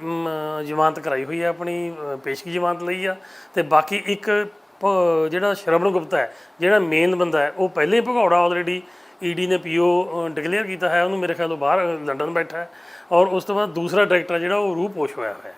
ਜ਼ਮਾਨਤ ਕਰਾਈ ਹੋਈ ਹੈ ਆਪਣੀ ਪੇਸ਼ਗੀ ਜ਼ਮਾਨਤ ਲਈ ਆ। ਤੇ ਬਾਕੀ ਇੱਕ ਪ- ਜਿਹੜਾ ਸ਼ਰਵਣ ਗੁਪਤਾ ਹੈ, ਜਿਹੜਾ ਮੇਨ ਬੰਦਾ ਹੈ, ਉਹ ਪਹਿਲੇ ਹੀ ਭਗੌੜਾ ਆਲਰੇਡੀ ਈਡੀ ਨੇ ਪੀਓ ਡਿਕਲੇਅਰ ਕੀਤਾ ਹੈ, ਉਹਨੂੰ ਮੇਰੇ ਖਿਆਲੋਂ ਬਾਹਰ ਲੰਡਨ ਬੈਠਾ ਹੈ। ਔਰ ਉਸ ਤੋਂ ਬਾਅਦ ਦੂਸਰਾ ਡਾਇਰੈਕਟਰ ਜਿਹੜਾ, ਉਹ ਰੂਪੋਸ਼ ਹੋਇਆ ਹੋਇਆ ਹੈ।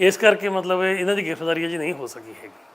ਇਸ ਕਰਕੇ ਮਤਲਬ ਇਹਨਾਂ ਦੀ ਗ੍ਰਿਫਤਾਰੀ ਅਜੇ ਨਹੀਂ ਹੋ ਸਕੀ ਹੈਗੀ।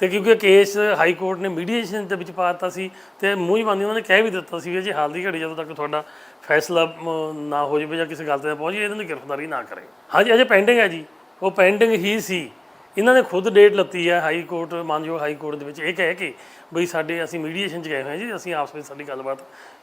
ਤੇ ਕਿਉਂਕਿ ਕੇਸ ਹਾਈ ਕੋਰਟ ਨੇ ਮੀਡੀਏਸ਼ਨ ਦੇ ਵਿੱਚ ਪਾ ਦਿੱਤਾ ਸੀ ਤੇ ਮੂੰਹ ਉਹਨਾਂ ਨੇ ਕਹਿ ਵੀ ਦਿੱਤਾ ਸੀ ਵੀ ਜੇ ਹਾਲ ਦੀ ਘੜੀ ਜਦੋਂ ਤੱਕ ਤੁਹਾਡਾ ਫੈਸਲਾ ਨਾ ਹੋ ਜਾਵੇ ਜਾਂ ਕਿਸੇ ਗੱਲ ਤੇ ਨਾ ਪਹੁੰਚ ਜਾਵੇ, ਇਹਨਾਂ ਦੀ ਗ੍ਰਿਫਤਾਰੀ ਨਾ ਕਰੇ। ਹਾਂਜੀ, ਅਜੇ ਪੈਂਡਿੰਗ ਹੈ ਜੀ। ਉਹ ਪੈਂਡਿੰਗ ਹੀ ਸੀ। ਇਹਨਾਂ ਨੇ ਖੁਦ ਡੇਟ ਲੱਤੀ ਹੈ ਹਾਈ ਕੋਰਟ, ਮਾਨਯੋਗ ਹਾਈ ਕੋਰਟ ਦੇ ਵਿੱਚ। ਇਹ ਕਹਿ ਕੇ ਬਈ ਸਾਡੇ ਅਸੀਂ ਮੀਡੀਏਸ਼ਨ 'ਚ ਗਏ ਹੋਏ ਹਾਂ ਜੀ, ਅਸੀਂ ਆਪਸ ਵਿੱਚ ਸਾਡੀ ਗੱਲਬਾਤ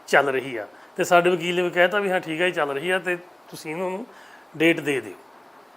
ਚੱਲ ਰਹੀ ਆ। ਤੇ ਸਾਡੇ ਵਕੀਲ ਨੇ ਵੀ ਕਹਿਤਾ ਵੀ ਹਾਂ, ਠੀਕ ਹੈ ਜੀ, ਚੱਲ ਰਹੀ ਆ ਤੇ ਤੁਸੀਂ ਇਹਨਾਂ ਨੂੰ ਡੇਟ ਦੇ ਦਿਓ।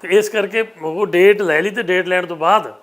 ਤੇ ਇਸ ਕਰਕੇ ਉਹ ਡੇਟ ਲੈ ਲਈ ਤੇ ਡੇਟ ਲੈਣ ਤੋਂ ਬਾਅਦ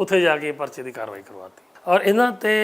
ਉੱਥੇ ਜਾ ਕੇ ਪਰਚੇ ਦੀ ਕਾਰਵਾਈ ਕਰਵਾਤੀ। ਔਰ ਇਹਨਾਂ ਤੇ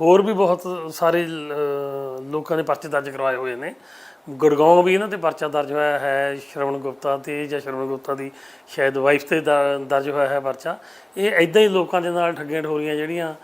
ਹੋਰ ਵੀ ਬਹੁਤ ਸਾਰੇ ਲੋਕਾਂ ਦੇ ਪਰਚੇ ਦਰਜ ਕਰਵਾਏ ਹੋਏ ਨੇ। ਗੁੜਗਾਉਂ ਵੀ ਇਹਨਾਂ ਤੇ ਪਰਚਾ ਦਰਜ ਹੋਇਆ ਹੈ, ਸ਼ਰਵਣ ਗੁਪਤਾ ਤੇ ਜਾਂ ਸ਼ਰਵਣ ਗੁਪਤਾ ਦੀ ਸ਼ਾਇਦ ਵਾਈਫ ਤੇ ਦ- ਦਰਜ ਹੋਇਆ ਹੈ ਪਰਚਾ। ਇਹ ਐਦਾਂ ਹੀ ਲੋਕਾਂ ਦੇ ਨਾਲ ਠੱਗੀਆਂ ਠੋਰੀਆਂ ਜਿਹੜੀਆਂ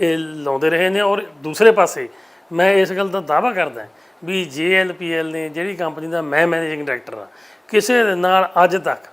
ਇਹ ਲਾਉਂਦੇ ਰਹੇ ਨੇ। ਔਰ ਦੂਸਰੇ ਪਾਸੇ ਮੈਂ ਇਸ ਗੱਲ ਦਾ ਦਾਅਵਾ ਕਰਦਾ ਵੀ JLPL ਨੇ ਜਿਹੜੀ ਕੰਪਨੀ ਦਾ ਮੈਂ ਮੈਨੇਜਿੰਗ ਡਾਇਰੈਕਟਰ ਆ ਕਿਸੇ ਦੇ ਨਾਲ ਅੱਜ ਤੱਕ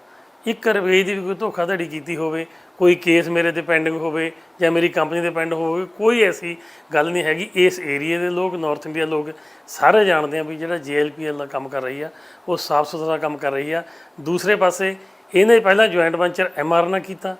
ਇੱਕ ਰੁਪਏ ਦੀ ਵੀ ਕੋਈ ਧੋਖਾਧੜੀ ਕੀਤੀ ਹੋਵੇ ਕੋਈ ਕੇਸ ਮੇਰੇ ਤੇ ਪੈਂਡਿੰਗ ਹੋਵੇ ਜਾਂ ਮੇਰੀ ਕੰਪਨੀ ਤੇ ਪੈਂਡ ਹੋਵੇ, ਕੋਈ ਐਸੀ ਗੱਲ ਨਹੀਂ ਹੈਗੀ। ਇਸ ਏਰੀਆ ਦੇ ਲੋਕ ਨਾਰਥ ਇੰਡੀਆ ਲੋਕ ਸਾਰੇ ਜਾਣਦੇ ਆ ਵੀ ਜਿਹੜਾ JLPL ਦਾ ਕੰਮ ਕਰ ਰਹੀ ਆ, ਉਹ ਸਾਫ਼ ਸੁਥਰਾ ਕੰਮ ਕਰ ਰਹੀ ਆ। ਦੂਸਰੇ ਪਾਸੇ ਇਹਨੇ ਪਹਿਲਾਂ ਜੁਆਇੰਟ ਵੈਂਚਰ ਐਮਆਰ ਨਾਲ ਕੀਤਾ।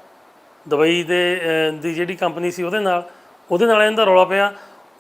ਦੁਬਈ ਦੇ ਦੀ ਜਿਹੜੀ ਕੰਪਨੀ ਸੀ ਉਹਦੇ ਨਾਲ ਉਹਦੇ ਨਾਲ ਇਹਦਾ ਰੌਲਾ ਪਿਆ।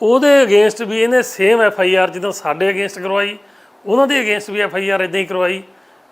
ਉਹਦੇ ਅਗੇਂਸਟ ਵੀ ਇਹਨੇ ਸੇਮ ਐਫ ਆਈ ਆਰ ਜਦੋਂ ਸਾਡੇ ਅਗੇਂਸਟ ਕਰਵਾਈ, ਉਹਨਾਂ ਦੇ ਅਗੇਂਸਟ ਵੀ ਐਫ ਆਈ ਆਰ ਇਦਾਂ ਹੀ ਕਰਵਾਈ,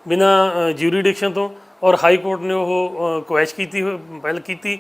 ਬਿਨਾ ਜੂਰੀਡਿਕਸ਼ਨ ਤੋਂ। ਔਰ ਹਾਈ ਕੋਰਟ ਨੇ ਉਹ ਕੁਐਸ਼ ਕੀਤੀ ਪਹਿਲ ਕੀਤੀ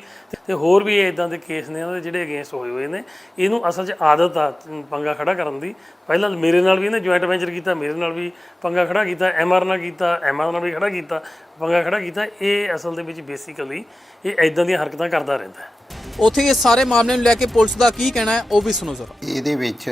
ਤੇ ਹੋਰ ਵੀ ਇਦਾਂ ਦੇ ਕੇਸ ਨੇ ਉਹਨਾਂ ਦੇ ਜਿਹੜੇ ਅਗੇਂਸਟ ਹੋਏ ਹੋਏ ਨੇ ਇਹਨੂੰ ਅਸਲ 'ਚ ਆਦਤ ਆ ਪੰਗਾ ਖੜਾ ਕਰਨ ਦੀ। ਪਹਿਲਾਂ ਮੇਰੇ ਨਾਲ ਵੀ ਇਹਨੇ ਜੁਆਇੰਟ ਵੈਂਚਰ ਕੀਤਾ ਮੇਰੇ ਨਾਲ ਵੀ ਪੰਗਾ ਖੜਾ ਕੀਤਾ ਐਮਆਰ ਨਾਲ ਕੀਤਾ ਐਮਆਰ ਨਾਲ ਵੀ ਖੜਾ ਕੀਤਾ ਪੰਗਾ ਖੜਾ ਕੀਤਾ। ਇਹ ਅਸਲ ਦੇ ਵਿੱਚ ਬੇਸਿਕਲੀ ਇਹ ਇਦਾਂ ਦੀਆਂ ਹਰਕਤਾਂ ਕਰਦਾ ਰਹਿੰਦਾ ਹੈ। ਉੱਥੇ ਇਸ ਸਾਰੇ ਮਾਮਲੇ ਨੂੰ ਲੈ ਕੇ ਪੁਲਿਸ ਦਾ ਕੀ ਕਹਿਣਾ ਹੈ ਉਹ ਵੀ ਸੁਣੋ ਜ਼ਰਾ। ਇਹਦੇ ਵਿੱਚ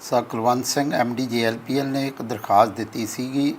sir Kulwant Singh MD JLPL ਨੇ ਇੱਕ ਦਰਖਾਸਤ ਦਿੱਤੀ ਸੀਗੀ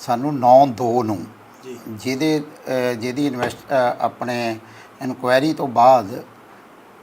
ਸਾਨੂੰ 9/2 ਨੂੰ ਜਿਹਦੇ ਜਿਹਦੀ ਇਨਵੈਸਟ ਆਪਣੇ ਇਨਕੁਆਇਰੀ ਤੋਂ ਬਾਅਦ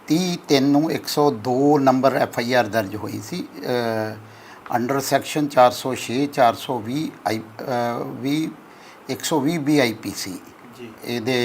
30/3 ਨੂੰ 102 ਨੰਬਰ ਐਫ ਆਈ ਆਰ ਦਰਜ ਹੋਈ ਸੀ ਅੰਡਰ ਸੈਕਸ਼ਨ 406 420 ਆਈ 20 120 ਬੀ ਆਈ ਪੀ ਸੀ ਇਹਦੇ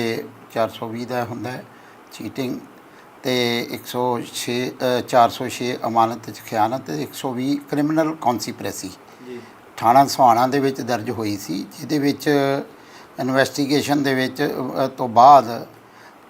420 ਦਾ ਹੁੰਦਾ ਹੈ ਚੀਟਿੰਗ ਤੇ 106 ਅ, 406 ਅਮਾਨਤ ਚ ਖਿਆਨਤ ਤੇ 120 ਕ੍ਰਿਮੀਨਲ ਕੌਨਸੀਪਰੇਸੀ ਥਾਣਾ ਸੁਹਾਣਾ ਦੇ ਵਿੱਚ ਦਰਜ ਹੋਈ ਸੀ ਜਿਹਦੇ ਵਿੱਚ ਇਨਵੈਸਟੀਗੇਸ਼ਨ ਦੇ ਵਿੱਚ ਅ, ਤੋਂ ਬਾਅਦ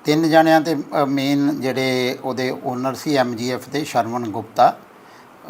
ਤਿੰਨ ਜਣਿਆਂ ਤੇ ਮੇਨ ਜਿਹੜੇ ਉਹਦੇ ਓਨਰ ਸੀ ਐਮਜੀਐਫ ਦੇ ਸ਼ਰਵਣ ਗੁਪਤਾ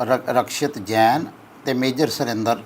ਰ- ਰਕਸ਼ਿਤ ਜੈਨ ਤੇ ਮੇਜਰ ਸੁਰਿੰਦਰ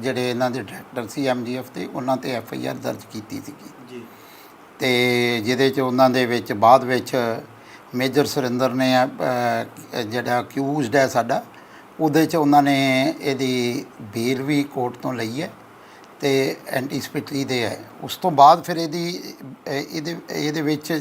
ਜਿਹੜੇ ਇਹਨਾਂ ਦੇ ਡਾਇਰੈਕਟਰ ਸੀ ਐਮਜੀਐਫ ਤੇ ਉਹਨਾਂ ਤੇ ਐਫ ਆਈ ਆਰ ਦਰਜ ਕੀਤੀ ਸੀਗੀ। ਜੀ। ਤੇ ਜਿਹਦੇ ਚ ਉਹਨਾਂ ਦੇ ਵਿੱਚ ਬਾਅਦ ਵਿੱਚ ਮੇਜਰ ਸੁਰਿੰਦਰ ਨੇ ਅਹ, ਜਿਹੜਾ ਅਕਿਊਜ਼ਡ ਹੈ ਸਾਡਾ ਉਹਦੇ ਚ ਉਹਨਾਂ ਨੇ ਇਹਦੀ ਬੇਲ ਵੀ ਕੋਰਟ ਤੋਂ ਲਈ ਹੈ। ਤੇ ਐਂਟੀਸਪਿਟਰੀ ਦੇ ਹੈ। ਉਸ ਤੋਂ ਬਾਅਦ ਫਿਰ ਇਹਦੀ ਇਹਦੇ ਇਹਦੇ ਵਿੱਚ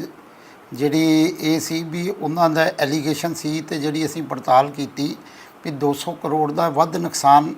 ਜਿਹੜੀ ਇਹ ਸੀ ਵੀ ਉਹਨਾਂ ਦਾ ਐਲੀਗੇਸ਼ਨ ਸੀ ਤੇ ਜਿਹੜੀ ਅਸੀਂ ਪੜਤਾਲ ਕੀਤੀ ਵੀ 200 ਕਰੋੜ ਦਾ ਵੱਧ ਨੁਕਸਾਨ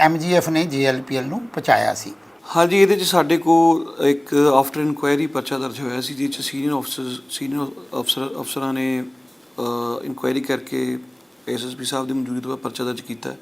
ਐਮਜੀਐਫ ਨੇ ਜੀਐਲਪੀਐਲ ਨੂੰ ਪਹੁੰਚਾਇਆ ਸੀ। ਹਾਂਜੀ, ਇਹਦੇ ਚ ਸਾਡੇ ਕੋਲ ਇੱਕ ਆਫਟਰ ਇਨਕੁਆਇਰੀ ਪਰਚਾ ਦਰਜ ਹੋਇਆ ਸੀ ਜਿਸ ਚ ਸੀਨੀਅਰ ਅਫਸਰ ਸੀਨੀਅਰ ਅਫਸਰ ਅਫਸਰਾਂ ਨੇ ਇਨਕੁਆਇਰੀ ਕਰਕੇ ਐਸਐਸਪੀ ਸਾਹਿਬ ਦੀ ਮੌਜੂਦਗੀ ਤੋਂ ਪਰਚਾ ਦਰਜ ਕੀਤਾ।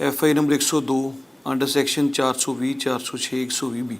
F I number 102 under section 420 406 120 B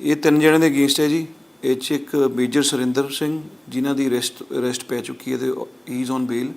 ਇਹ ਤਿੰਨ ਜਣਿਆਂ ਦੇ ਅਗੇਂਸਟ ਹੈ ਜੀ। ਇਹ 'ਚ ਇੱਕ ਮੇਜਰ ਸੁਰਿੰਦਰ ਸਿੰਘ, ਜਿਨ੍ਹਾਂ ਦੀ ਅਰੈਸਟ ਅਰੈਸਟ ਪੈ ਚੁੱਕੀ ਹੈ ਤੇ ਹੀ ਇਜ਼ ਔਨ ਬੇਲ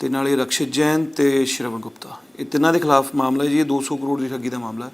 ਤੇ ਨਾਲੇ ਰਕਸ਼ਿਤ ਜੈਨ ਤੇ ਸ਼ਰਵਣ ਗੁਪਤਾ। ਇਹ ਤਿੰਨਾਂ ਦੇ ਖਿਲਾਫ ਮਾਮਲਾ ਹੈ ਜੀ। ਇਹ 200 ਕਰੋੜ ਦੀ ਠੱਗੀ ਦਾ ਮਾਮਲਾ ਹੈ।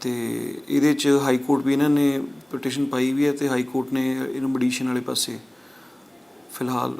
ਤੇ ਇਹਦੇ ਚ ਹਾਈ ਕੋਰਟ ਵੀ ਇਹਨਾਂ ਨੇ ਪਟੀਸ਼ਨ ਪਾਈ ਵੀ ਹੈ ਤੇ ਹਾਈ ਕੋਰਟ ਨੇ ਇਹਨੂੰ ਮੈਡੀਸ਼ਨ ਵਾਲੇ ਪਾਸੇ ਫਿਲਹਾਲ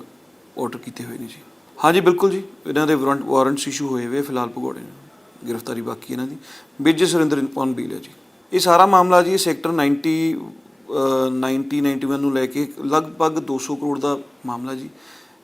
ਆਰਡਰ ਕੀਤੇ ਹੋਏ ਨੇ ਜੀ। ਹਾਂਜੀ ਬਿਲਕੁਲ ਜੀ। ਇਹਨਾਂ ਦੇ ਵਾਰੰਟ ਵਾਰੰਟਸ ਇਸ਼ੂ ਹੋਏ ਹੋਏ ਫਿਲਹਾਲ ਭਗੌੜੇ ਨੇ। ਗ੍ਰਿਫਤਾਰੀ ਬਾਕੀ ਇਹਨਾਂ ਦੀ। ਵਿਜੇ ਸੁਰਿੰਦਰ ਔਨ ਬੀਲ ਹੈ ਜੀ? ਇਹ ਸਾਰਾ ਮਾਮਲਾ ਜੀ ਸੈਕਟਰ 90 ਅਹ, 90 91 ਨੂੰ ਲੈ ਕੇ ਲਗਭਗ 200 ਕਰੋੜ ਦਾ ਮਾਮਲਾ ਜੀ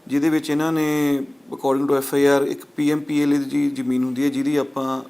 ਜਿਹਦੇ ਵਿੱਚ ਇਹਨਾਂ ਨੇ according to F I R ਇੱਕ ਪੀ ਐਮ ਪੀ ਪੀਐਮਪੀਐਲ ਦੀ ਜ਼ਮੀਨ ਹੁੰਦੀ ਹੈ ਜਿਹਦੀ ਆਪਾਂ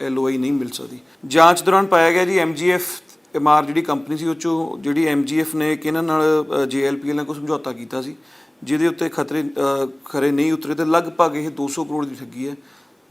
ਐੱਲ ਓ ਆਈ ਨਹੀਂ ਮਿਲ ਸਕਦੀ। ਜਾਂਚ ਦੌਰਾਨ ਪਾਇਆ ਗਿਆ ਜੀ ਐਮਜੀਐਫ ਐਮਆਰ ਜਿਹੜੀ ਕੰਪਨੀ ਸੀ ਉਹ ਚੋਂ ਜਿਹੜੀ ਐਮਜੀਐਫ ਨੇ ਕਿ ਇਹਨਾਂ ਨਾਲ ਜੇਐਲਪੀਐਲ ਨਾਲ ਕੋਈ ਸਮਝੌਤਾ ਕੀਤਾ ਸੀ ਜਿਹਦੇ ਉੱਤੇ ਖਤਰੇ ਖਰੇ ਨਹੀਂ ਉਤਰੇ ਤੇ ਲਗਭਗ ਇਹ 200 ਕਰੋੜ ਦੀ ਠੱਗੀ ਹੈ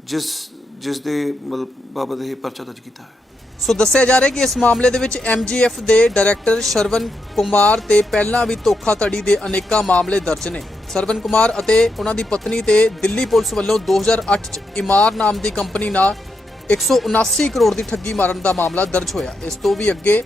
ਜਿਸ ਜਿਸ ਦੇ ਮਤਲਬ ਬਾਬਤ ਇਹ ਪਰਚਾ ਦਰਜ ਕੀਤਾ ਹੈ ਸੋ ਦੱਸਿਆ ਜਾ ਰਿਹਾ ਕਿ ਇਸ ਮਾਮਲੇ ਦੇ ਵਿੱਚ ਐਮਜੀਐਫ ਦੇ ਡਾਇਰੈਕਟਰ ਸ਼ਰਵਨ ਕੁਮਾਰ ਤੇ ਪਹਿਲਾਂ ਵੀ ਧੋਖਾਧੜੀ ਦੇ ਅਨੇਕਾਂ ਮਾਮਲੇ ਦਰਜ ਨੇ। ਸਰਵਨ ਕੁਮਾਰ ਅਤੇ ਉਹਨਾਂ ਦੀ ਪਤਨੀ ਤੇ ਦਿੱਲੀ ਪੁਲਿਸ ਵੱਲੋਂ 2008 ਚ ਇਮਾਰ ਨਾਮ ਦੀ ਕੰਪਨੀ ਨਾਲ 179 ਕਰੋੜ ਦੀ ਠੱਗੀ ਮਾਰਨ ਦਾ ਮਾਮਲਾ ਦਰਜ ਹੋਇਆ। ਇਸ ਤੋਂ ਵੀ ਅੱਗੇ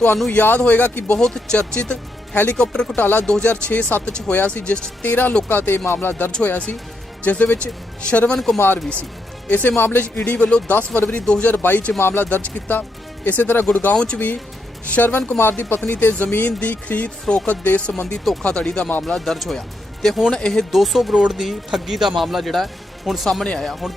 ਤੁਹਾਨੂੰ ਯਾਦ ਹੋਏਗਾ ਕਿ ਬਹੁਤ ਚਰਚਿਤ ਹੈਲੀਕਾਪਟਰ ਘੁਟਾਲਾ 2006-7 ਚ ਹੋਇਆ ਸੀ, ਜਿਸ 'ਚ 13 ਲੋਕਾਂ ਤੇ ਮਾਮਲਾ ਦਰਜ ਹੋਇਆ ਸੀ, ਜਿਸ ਦੇ ਵਿੱਚ ਸ਼ਰਵਨ ਕੁਮਾਰ ਵੀ ਸੀ। ਇਸੇ ਮਾਮਲੇ 'ਚ ਈਡੀ ਵੱਲੋਂ 10 ਫਰਵਰੀ 2022 ਚ ਮਾਮਲਾ ਦਰਜ ਕੀਤਾ। ਇਸੇ ਤਰ੍ਹਾਂ ਗੁੜਗਾਉਂ 'ਚ ਵੀ ਸ਼ਰਵਨ ਕੁਮਾਰ ਦੀ ਪਤਨੀ ਤੇ ਜ਼ਮੀਨ ਦੀ ਖਰੀਦ ਫਰੋਖਤ ਦੇ ਸੰਬੰਧੀ ਧੋਖਾਧੜੀ ਦਾ ਮਾਮਲਾ ਦਰਜ ਹੋਇਆ। ਤੇ ਹੁਣ ਇਹ 200 ਕਰੋੜ ਦੀ ਠੱਗੀ ਦਾ ਮਾਮਲਾ ਜਿਹੜਾ ਹੁਣ ਸਾਹਮਣੇ ਆਇਆ। ਹੁਣ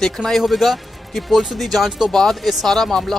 ਦੇਖਣਾ ਇਹ ਹੋਵੇਗਾ ਕਿ ਪੁਲਿਸ ਦੀ ਜਾਂਚ ਤੋਂ ਬਾਅਦ ਇਹ ਸਾਰਾ ਮਾਮਲਾ